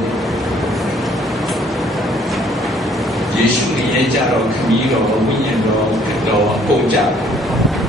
ယေရှုရဲ့ကြတော့ခမီးတော်ဝိညာဉ်တော်ခတော်အကုန်ကြတယ်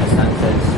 ascended spirit အဲ့ဒါကြမ်းချက်ကြီးအများကြီးပဲရှိတယ်နေ့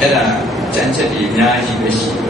လည်စာသမင်းသုံးဆောင်